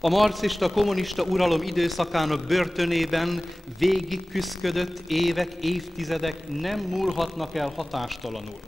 A marxista kommunista uralom időszakának börtönében végig küzdött évek, évtizedek nem múlhatnak el hatástalanul.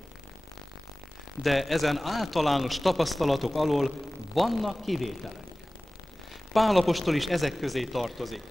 De ezen általános tapasztalatok alól vannak kivételek. Pálapostól is ezek közé tartozik.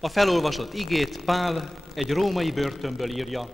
A felolvasott igét Pál egy római börtönből írja,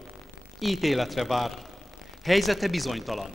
ítéletre vár. Helyzete bizonytalan.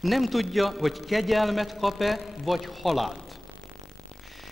Nem tudja, hogy kegyelmet kap-e, vagy halált.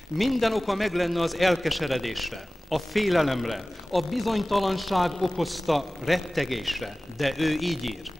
Minden oka meg lenne az elkeseredésre, a félelemre, a bizonytalanság okozta rettegésre, de ő így ír.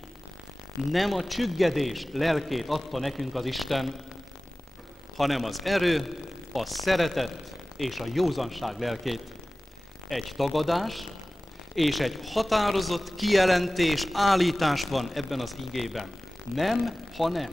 Nem a csüggedés lelkét adta nekünk az Isten, hanem az erő, a szeretet és a józanság lelkét. Egy tagadás és egy határozott kijelentés, állítás van ebben az igében. Nem, ha nem.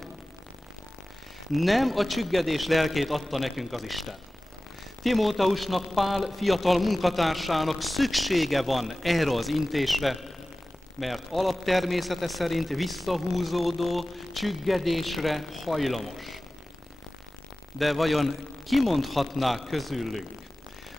Nem a csüggedés lelkét adta nekünk az Isten. Timóteusnak, Pál fiatal munkatársának szüksége van erre az intésre, mert alaptermészete szerint visszahúzódó csüggedésre hajlamos. De vajon kimondhatná közülünk,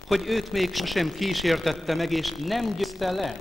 hogy őt még sem kísértette meg, és nem győzte le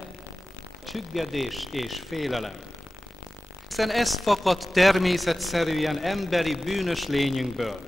csüggedés és félelem. Hiszen ez fakad természetszerűen emberi bűnös lényünkből.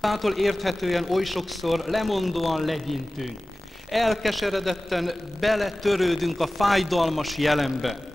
Mától érthetően oly sokszor lemondóan legyintünk, elkeseredetten beletörődünk a fájdalmas jelenbe.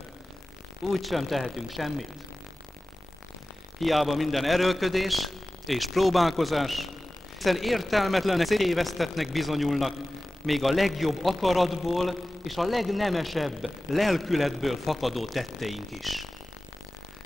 Úgy sem tehetünk semmit. Hiába minden erőködés és próbálkozás, hiszen értelmetlenek, szévesztetnek bizonyulnak, még a legjobb akaratból és a legnemesebb lelkületből fakadó tetteink is.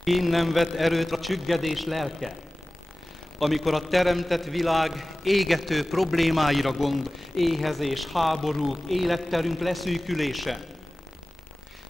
Innen vett erőt a csüggedés lelke, amikor a teremtett világ égető problémáira gond, éhezés, háború, életterünk leszűkülése.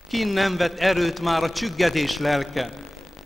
Kin nem vett erőt már a csüggedés lelke,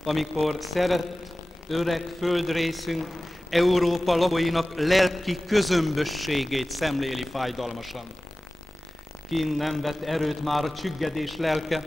amikor szeret öreg földrészünk Európa lakóinak lelki közömbösségét szemléli fájdalmasan. Kin nem vett erőt már a csüggedés lelke,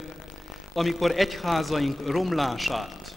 amikor egyházaink romlását,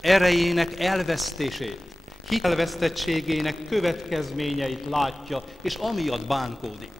erejének elvesztését, hitelvesztettségének következményeit látja, és amiatt bánkódik.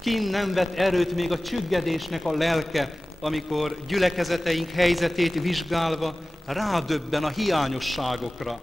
Kin nem vett erőt még a csüggedésnek a lelke, amikor gyülekezeteink helyzetét vizsgálva rádöbben a hiányosságokra,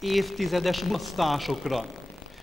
évtizedes mulasztásokra,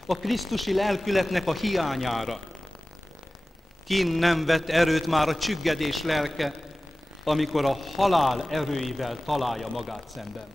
a Krisztusi lelkületnek a hiányára. Kin nem vett erőt már a csüggedés lelke, amikor a halál erőivel találja magát szemben.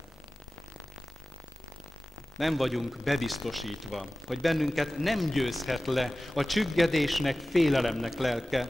Nem vagyunk bebiztosítva, hogy bennünket nem győzhet le a csüggedésnek, félelemnek lelke,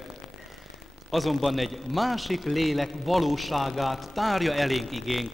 azonban egy másik lélek valóságát tárja elénk igénk,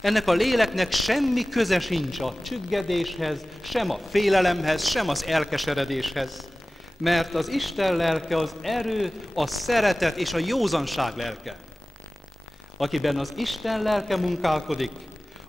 ennek a léleknek semmi köze sincs a csüggedéshez, sem a félelemhez, sem az elkeseredéshez, Mert az Isten lelke az erő, a szeretet és a józanság lelke. Akiben az Isten lelke munkálkodik,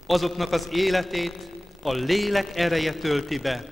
azoknak az életét a lélek ereje tölti be,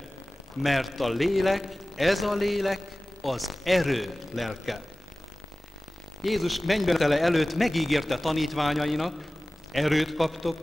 mert a lélek, ez a lélek az erő lelke. Jézus mennybeletele előtt megígérte tanítványainak, erőt kaptok,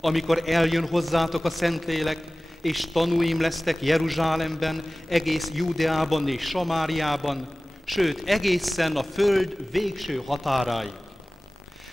amikor eljön hozzátok a Szentlélek, és tanúim lesztek Jeruzsálemben, egész Júdeában és Samáriában, sőt egészen a föld végső határáig.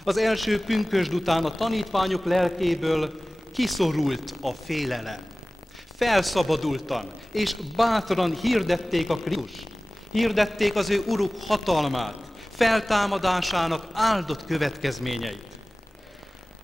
Az első pünkösd után a tanítványok lelkéből kiszorult a félelem. Felszabadultan és bátran hirdették a Krisztust, hirdették az ő uruk hatalmát, feltámadásának áldott következményeit.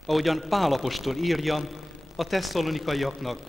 Ahogyan Pálapostól írja a tesszalonikaiaknak,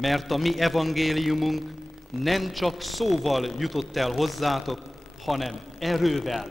mert a mi evangéliumunk nem csak szóval jutott el hozzátok, hanem erővel,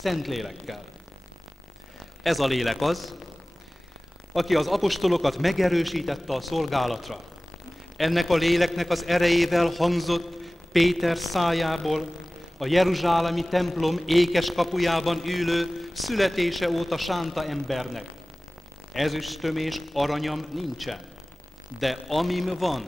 szentlélekkel. Ez a lélek az, aki az apostolokat megerősítette a szolgálatra. Ennek a léleknek az erejével hangzott Péter szájából, a Jeruzsálemi templom ékes kapujában ülő, születése óta sánta embernek. Ezüstöm és aranyam nincsen, de amim van,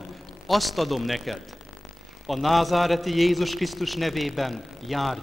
azt adom neked. A názáreti Jézus Krisztus nevében járj!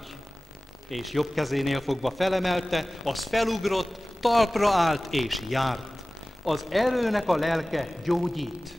És jobb kezénél fogva felemelte, az felugrott, talpra állt és járt. Az erőnek a lelke gyógyít.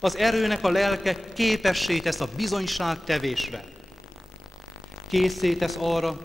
Az erőnek a lelke képessé tesz a bizonyság tevésre. Készé arra,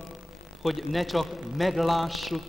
hogy ne csak meglássuk,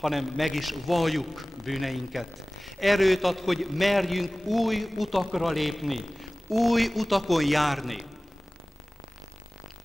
hanem meg is valljuk bűneinket. Erőt ad, hogy merjünk új utakra lépni, új utakon járni.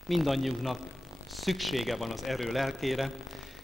Mindannyiunknak szüksége van az erő lelkére,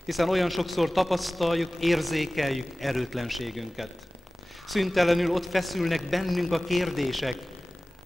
hiszen olyan sokszor tapasztaljuk, érzékeljük erőtlenségünket. Szüntelenül ott feszülnek bennünk a kérdések,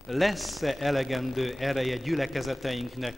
lesz-e elegendő ereje gyülekezeteinknek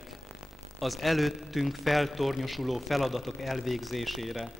az előttünk feltornyosuló feladatok elvégzésére?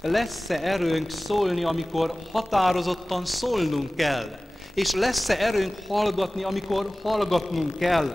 Lesz-e erőnk szólni, amikor határozottan szólnunk kell? És lesz-e erőnk hallgatni, amikor hallgatnunk kell?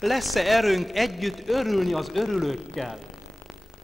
Lesz-e erőnk együtt örülni az örülőkkel?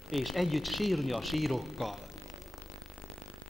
és együtt sírni a sírokkal.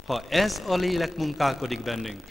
Ha ez a lélek munkálkodik bennünk,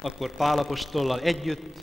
akkor Pálapostollal együtt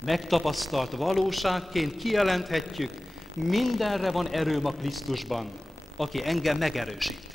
megtapasztalt valóságként kijelenthetjük, mindenre van erőm a Krisztusban, aki engem megerősít.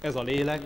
Ez a lélek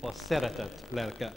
a szeretet lelke.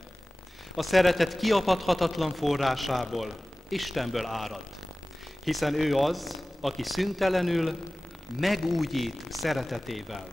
A szeretet kiapadhatatlan forrásából, Istenből árad. Hiszen ő az, aki szüntelenül megújít szeretetével.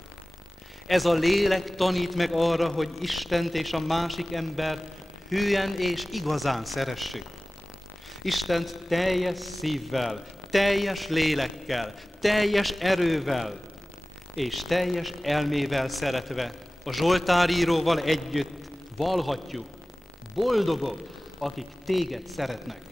Ez a lélek tanít meg arra, hogy Istent és a másik ember hűen és igazán szeressük. Istent teljes szívvel, teljes lélekkel, teljes erővel és teljes elmével szeretve a Zsoltáríróval együtt valhatjuk, boldogok, akik téged szeretnek.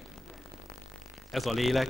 Ez a lélek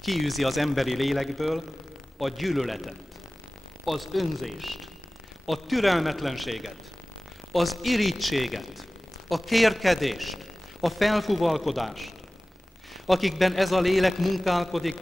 kiűzi az emberi lélekből a gyűlöletet, az önzést, a türelmetlenséget, az irítséget, a kérkedést, a felfuvalkodást. Akikben ez a lélek munkálkodik,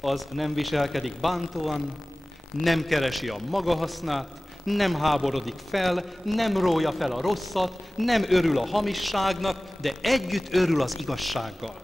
az nem viselkedik bántóan, nem keresi a maga hasznát, nem háborodik fel, nem rója fel a rosszat, nem örül a hamisságnak, de együtt örül az igazsággal.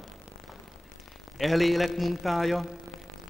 Elélek munkája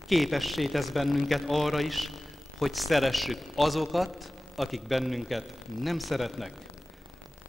képessé tesz bennünket arra is, hogy szeressük azokat, akik bennünket nem szeretnek.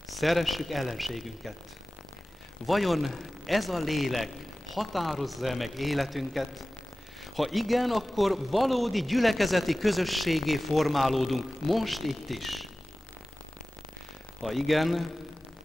Szeressük ellenségünket. Vajon ez a lélek határozza meg életünket? Ha igen, akkor valódi gyülekezeti közösségé formálódunk most itt is. Ha igen,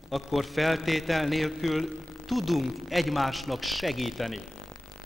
akkor feltétel nélkül tudunk egymásnak segíteni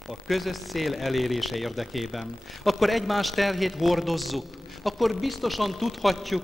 a közös cél elérése érdekében, akkor egymás terhét hordozzuk, akkor biztosan tudhatjuk,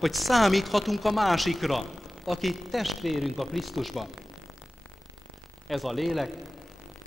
hogy számíthatunk a másikra, aki testvérünk a Krisztusban. Ez a lélek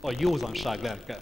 a józanság lelke.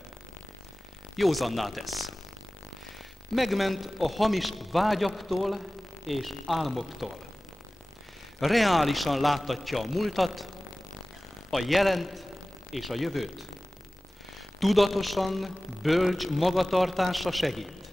Józanná tesz. Megment a hamis vágyaktól és álmoktól. Reálisan láttatja a múltat, a jelent és a jövőt. Tudatosan, bölcs magatartása segít,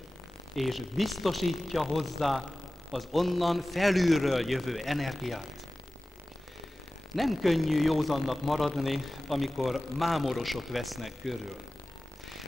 és biztosítja hozzá az onnan felülről jövő energiát. Nem könnyű józannak maradni, amikor mámorosok vesznek körül.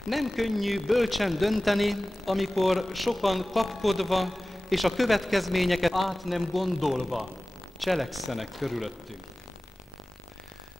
Nem könnyű bölcsen dönteni, amikor sokan kapkodva és a következményeket át nem gondolva cselekszenek körülöttünk.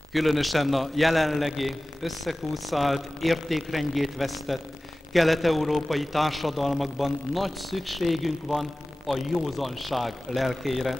Különösen a jelenlegi összekúszált, értékrendjét vesztett kelet-európai társadalmakban nagy szükségünk van a józanság lelkére.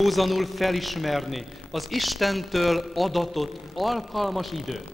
Józanul felismerni az Istentől adatott alkalmas időt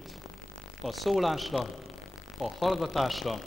a szólásra, a hallgatásra,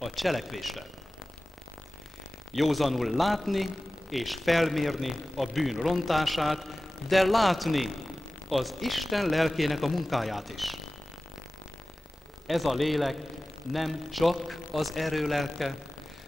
a cselekvésre. Józanul látni és felmérni a bűn rontását, de látni az Isten lelkének a munkáját is. Ez a lélek nem csak az erő lelke,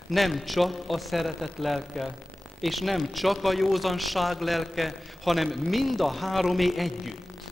nem csak a szeretet lelke, és nem csak a józanság lelke, hanem mind a háromé együtt.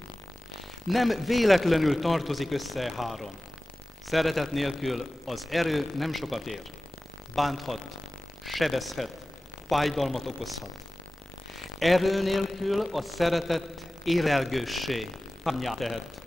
Nem véletlenül tartozik össze a három. Szeretet nélkül az erő nem sokat ér. Bánthat, sebezhet, fájdalmat okozhat. Erő nélkül a szeretet érelgőssé tehet.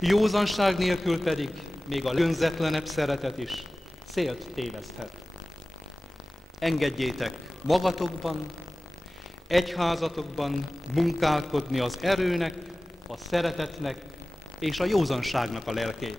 Józanság nélkül pedig még a önzetlenebb szeretet is szélt téveszthet. Engedjétek magatokban, egyházatokban munkálkodni az erőnek, a szeretetnek és a józanságnak a lelkét.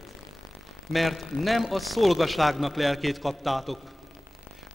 Mert nem a szolgaságnak lelkét kaptátok,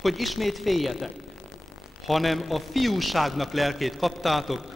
hogy ismét féljetek, hanem a fiúságnak lelkét kaptátok,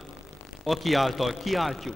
aki által kiáltjuk,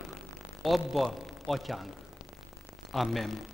abba, atyánk. Amen.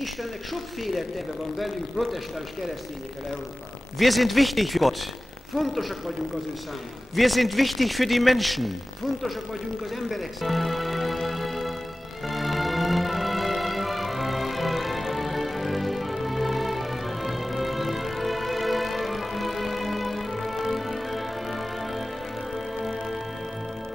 Istennek sokféle terve van velünk, protestáns keresztényekkel Európában. Wir sind wichtig für Gott. Fontosak vagyunk az ő számára. Wir sind wichtig für die Menschen. Fontosak vagyunk az emberek számára.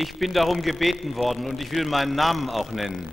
Ich bin darum gebeten worden und ich will meinen Namen auch nennen.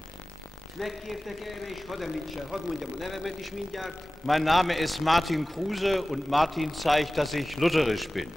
Mein Name ist Martin Kruse und Martin zeigt, dass ich lutherisch bin.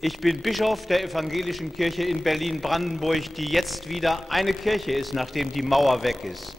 Ich bin Bischof der evangelischen Kirche in Berlin-Brandenburg, die jetzt wieder eine Kirche ist, nachdem die Mauer weg ist.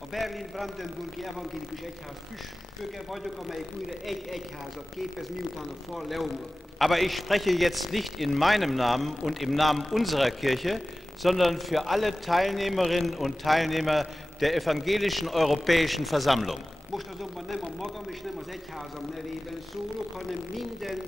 A Berlin-Brandenburgi vagyok, amelyik újra egy egyházat képez, miután a fal leomlott. Aber ich spreche jetzt nicht in meinem Namen und im Namen unserer Kirche, sondern für alle Teilnehmerinnen und Teilnehmer der evangelischen Europäischen Versammlung. Most azonban nem a magam és nem az egyházam nevében szólok, hanem minden,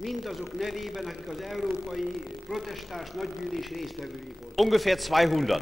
mindazok nevében, akik az európai protestáns nagygyűlés résztvevői voltak. Ungefähr 200.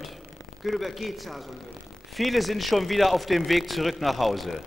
Körülbelül 200-an vagyunk. Viele sind schon wieder auf dem Weg zurück nach Hause.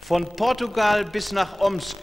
Von Portugal bis nach Omsk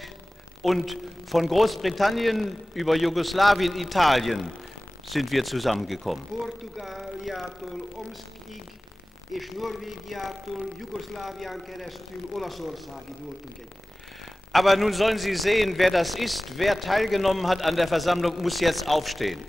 und von Großbritannien über Jugoslawien, Italien sind wir zusammengekommen. És Norvégiától Jugoszlávián keresztül Olaszországig voltunk egy. Aber nun sollen Sie sehen, wer das ist. Wer teilgenommen hat an der Versammlung, muss jetzt aufstehen.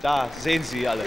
Da sehen Sie alle.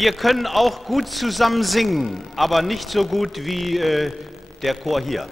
Wir können auch gut zusammen singen, aber nicht so gut wie äh, der Chor hier.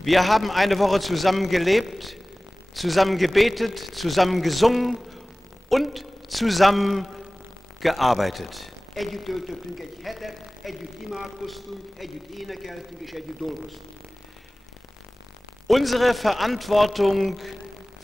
Wir haben eine Woche zusammen gelebt, zusammen gebetet, zusammen gesungen und zusammen gearbeitet. Együtt töltöttünk egy hetet, együtt imádkoztunk, együtt énekeltünk, és együtt dolgoztunk. Unsere Verantwortung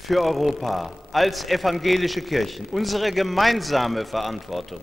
für Europa als evangelische Kirchen unsere gemeinsame Verantwortung.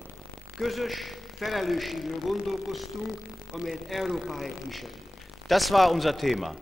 Das war unser Thema.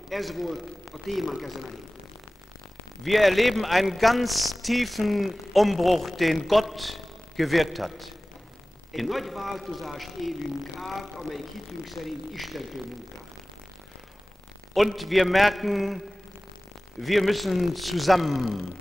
Wir erleben einen ganz tiefen Umbruch, den Gott gewirkt hat. Und wir merken, wir müssen zusammen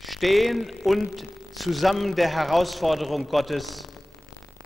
stehen und zusammen der Herausforderung Gottes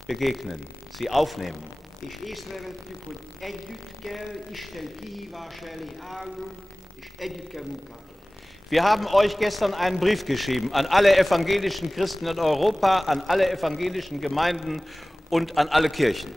begegnen, sie aufnehmen. És észrevettük, hogy együtt kell Isten kihívása elé állnunk, és együtt kell munkálnunk. Wir haben euch gestern einen Brief geschrieben an alle evangelischen Christen in Europa, an alle evangelischen Gemeinden und an alle Kirchen.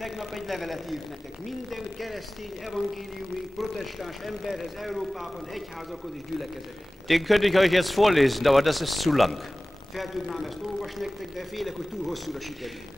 Tegnap egy levelet írt nektek. Minden keresztény, evangéliumi, protestáns emberhez Európában, egyházakhoz és gyülekezetekhez. Den könnte ich euch jetzt vorlesen, aber das ist zu lang.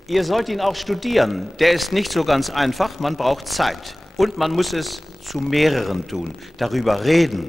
Ihr sollt ihn auch studieren. Der ist nicht so ganz einfach, man braucht Zeit. Und man muss es zu mehreren tun, darüber reden.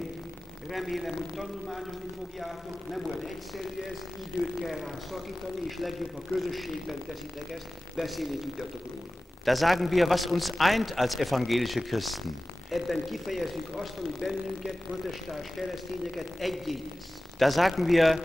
Remélem, hogy tanulmányozni fogjátok, nem olyan egyszerű ez, időt kell rá szakítani, és legjobb, ha közösségben teszitek ezt, beszélni tudjatok róla. Da sagen wir, was uns eint als evangelische Christen. Da sagen wir,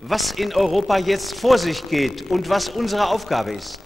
was in Europa jetzt vor sich geht und was unsere Aufgabe ist.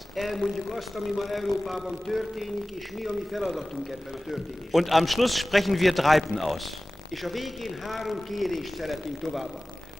Und am Schluss sprechen wir drei aus.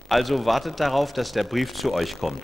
Also wartet darauf, dass der Brief zu euch kommt.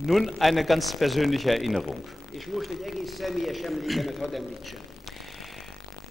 Nun eine ganz persönliche Erinnerung.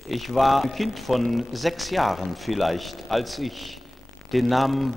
Ich war ein Kind von sechs Jahren vielleicht, als ich den Namen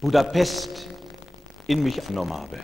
Budapest in mich aufgenommen habe.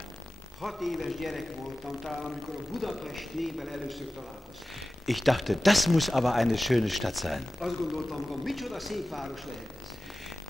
Ich dachte, das muss aber eine schöne Stadt sein.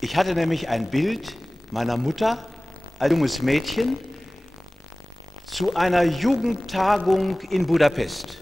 Ich hatte nämlich ein Bild meiner Mutter, ein junges Mädchen, zu einer Jugendtagung in Budapest.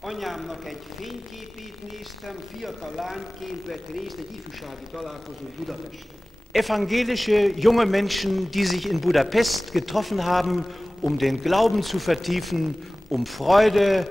Anyámnak egy fényképét néztem, fiatal lányként vett részt egy ifjúsági találkozón Budapesten. Evangelische junge Menschen, die sich in Budapest getroffen haben, um den Glauben zu vertiefen, um Freude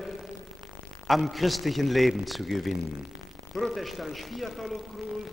am christlichen Leben zu gewinnen. Protestáns fiatalokról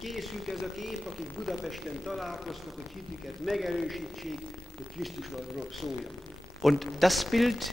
készült ez a kép, akik Budapesten találkoztak, hogy hitüket megerősítsék. Und das Bild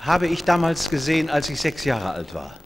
habe ich damals gesehen, als ich sechs Jahre alt war.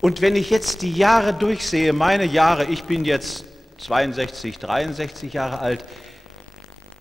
Und wenn ich jetzt die Jahre durchsehe, meine Jahre, ich bin jetzt 62, 63 Jahre alt,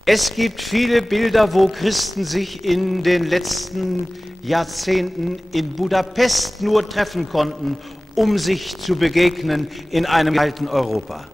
es gibt viele Bilder, wo Christen sich in den letzten Jahrzehnten in Budapest nur treffen konnten, um sich zu begegnen in einem alten Europa.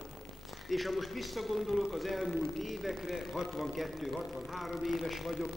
És ha most visszagondolok az elmúlt évekre, 62-63 éves vagyok,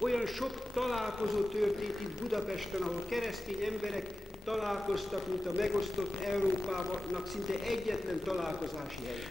olyan sok találkozó történt itt Budapesten, ahol keresztény emberek találkoztak, mint a megosztott Európának szinte egyetlen találkozási hely.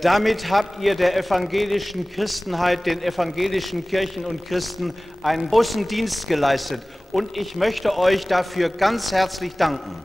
Damit habt ihr der evangelischen Christenheit, den evangelischen Kirchen und Christen einen großen Dienst geleistet. Und ich möchte euch dafür ganz herzlich danken.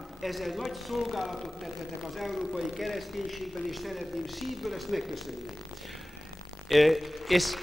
Äh, es,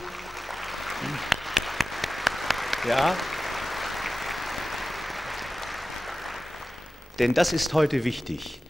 ja, denn das ist heute wichtig.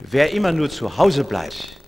Wer immer nur zu Hause bleibt,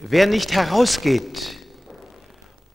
wer nicht herausgeht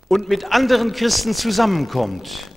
und mit anderen Christen zusammenkommt,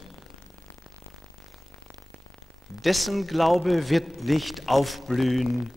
dessen Glaube wird nicht aufblühen,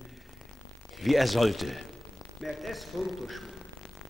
wie er sollte. Mert ez fontos,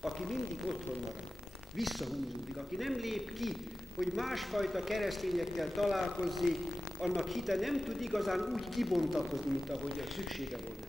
aki mindig otthon marad, visszahúzódik, aki nem lép ki, hogy másfajta keresztényekkel találkozzék, annak hite nem tud igazán úgy kibontakozni, mint ahogy a szüksége volna.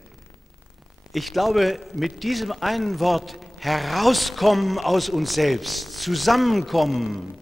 Ich glaube, mit diesem einen Wort herauskommen aus uns selbst, zusammenkommen,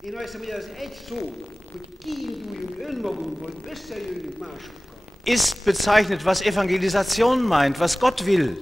Én azt hiszem, hogy ez egy szó, hogy kiinduljunk önmagunkból, összejöjjünk másokkal. ist bezeichnet, was Evangelisation meint, was Gott will.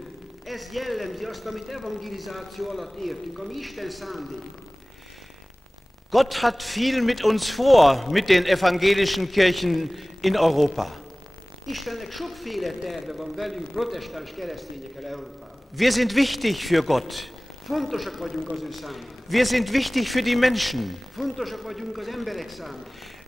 Ez jellemzi azt, amit evangelizáció alatt értünk, ami Isten szándéka. Gott hat viel mit uns vor, mit den evangelischen Kirchen in Europa. Wir sind wichtig für Gott. Wir sind wichtig für die Menschen.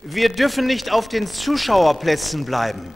Wir dürfen nicht auf den Zuschauerplätzen bleiben.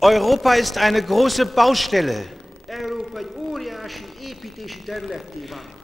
Europa ist eine große Baustelle.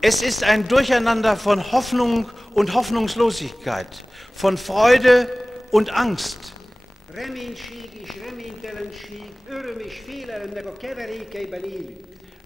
Es ist ein Durcheinander von Hoffnung und Hoffnungslosigkeit, von Freude und Angst.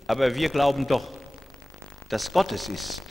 Aber wir glauben doch, dass Gott es ist,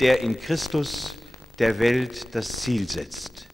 der in Christus der Welt das Ziel setzt.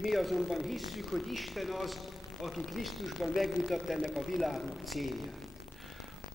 Mi azonban hisszük, hogy Isten az, aki Krisztusban megmutatta ennek a világnak célját.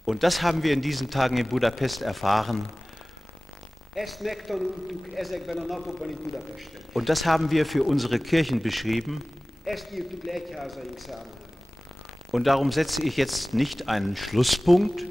Und das haben wir in diesen Tagen in Budapest erfahren. Und das haben wir für unsere Kirchen beschrieben. Und darum setze ich jetzt nicht einen Schlusspunkt,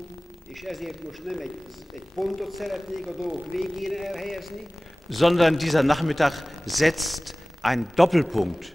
sondern dieser Nachmittag setzt einen Doppelpunkt.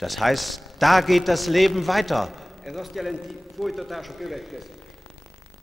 Das heißt, da geht das Leben weiter. Ez azt jelenti, folytatása következik.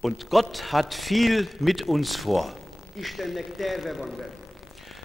Und Gott hat viel mit uns vor. Istennek terve van vele.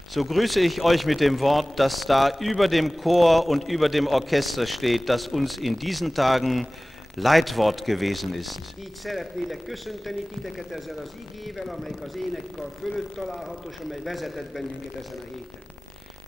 So grüße ich euch mit dem Wort, das da über dem Chor und über dem Orchester steht, das uns in diesen Tagen Leitwort gewesen ist. Így szeretnélek köszönteni titeket ezzel az igével, amelyik az énekkar fölött található, és amely vezetett bennünket ezen a héten.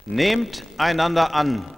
Nehmt einander an,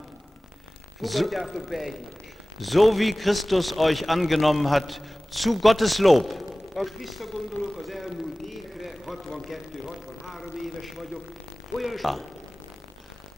Fogadjátok be egymást. So wie Christus euch angenommen hat, zu Gottes Lob. Most visszagondolok az elmúlt évekre, 62-63 éves vagyok, olyan sok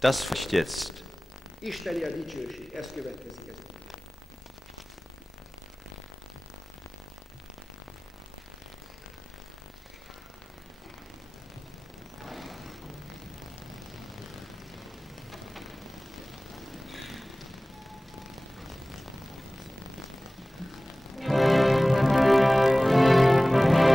Das fürcht jetzt. Isteni a dicsőség, ez következik.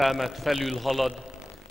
Értelmet felülhalad,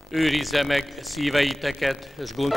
őrizze meg szíveiteket, és gond...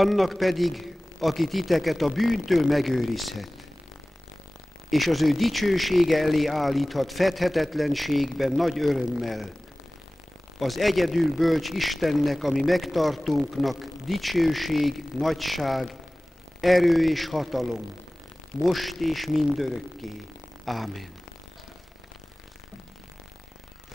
Annak pedig, aki titeket a bűntől megőrizhet, és az ő dicsősége elé állíthat fedhetetlenségben nagy örömmel, az egyedül bölcs Istennek, ami megtartónknak dicsőség, nagyság, erő és hatalom, most és mindörökké. Ámen.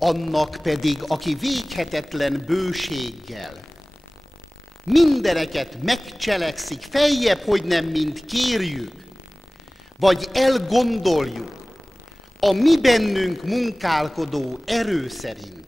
Annak pedig, aki véghetetlen bőséggel mindeneket megcselekszik, feljebb, hogy nem mint kérjük, vagy elgondoljuk, a mi bennünk munkálkodó erő szerint.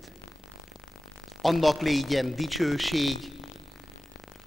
Annak légyen dicsőség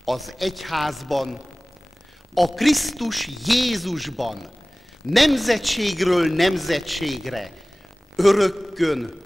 az egyházban, a Krisztus Jézusban, nemzetségről nemzetségre, örökkön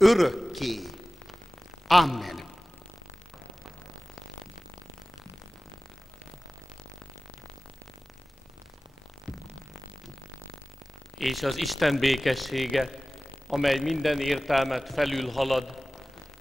örökké. Amen. És az Isten békessége, amely minden értelmet felülhalad,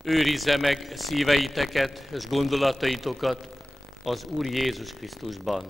őrizze meg szíveiteket és gondolataitokat az Úr Jézus Krisztusban.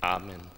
Amen.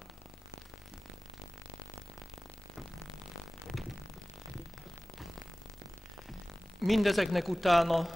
Mindezeknek utána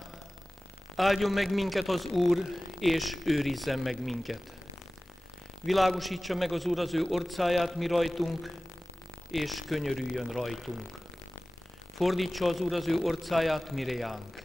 áldjon meg minket az Úr, és őrizzen meg minket. Világosítsa meg az Úr az ő orcáját mi rajtunk, és könyörüljön rajtunk. Fordítsa az Úr az ő orcáját mireánk,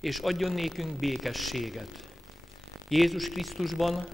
és adjon nékünk békességet. Jézus Krisztusban,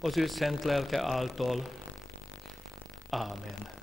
az ő szent lelke által. Ámen.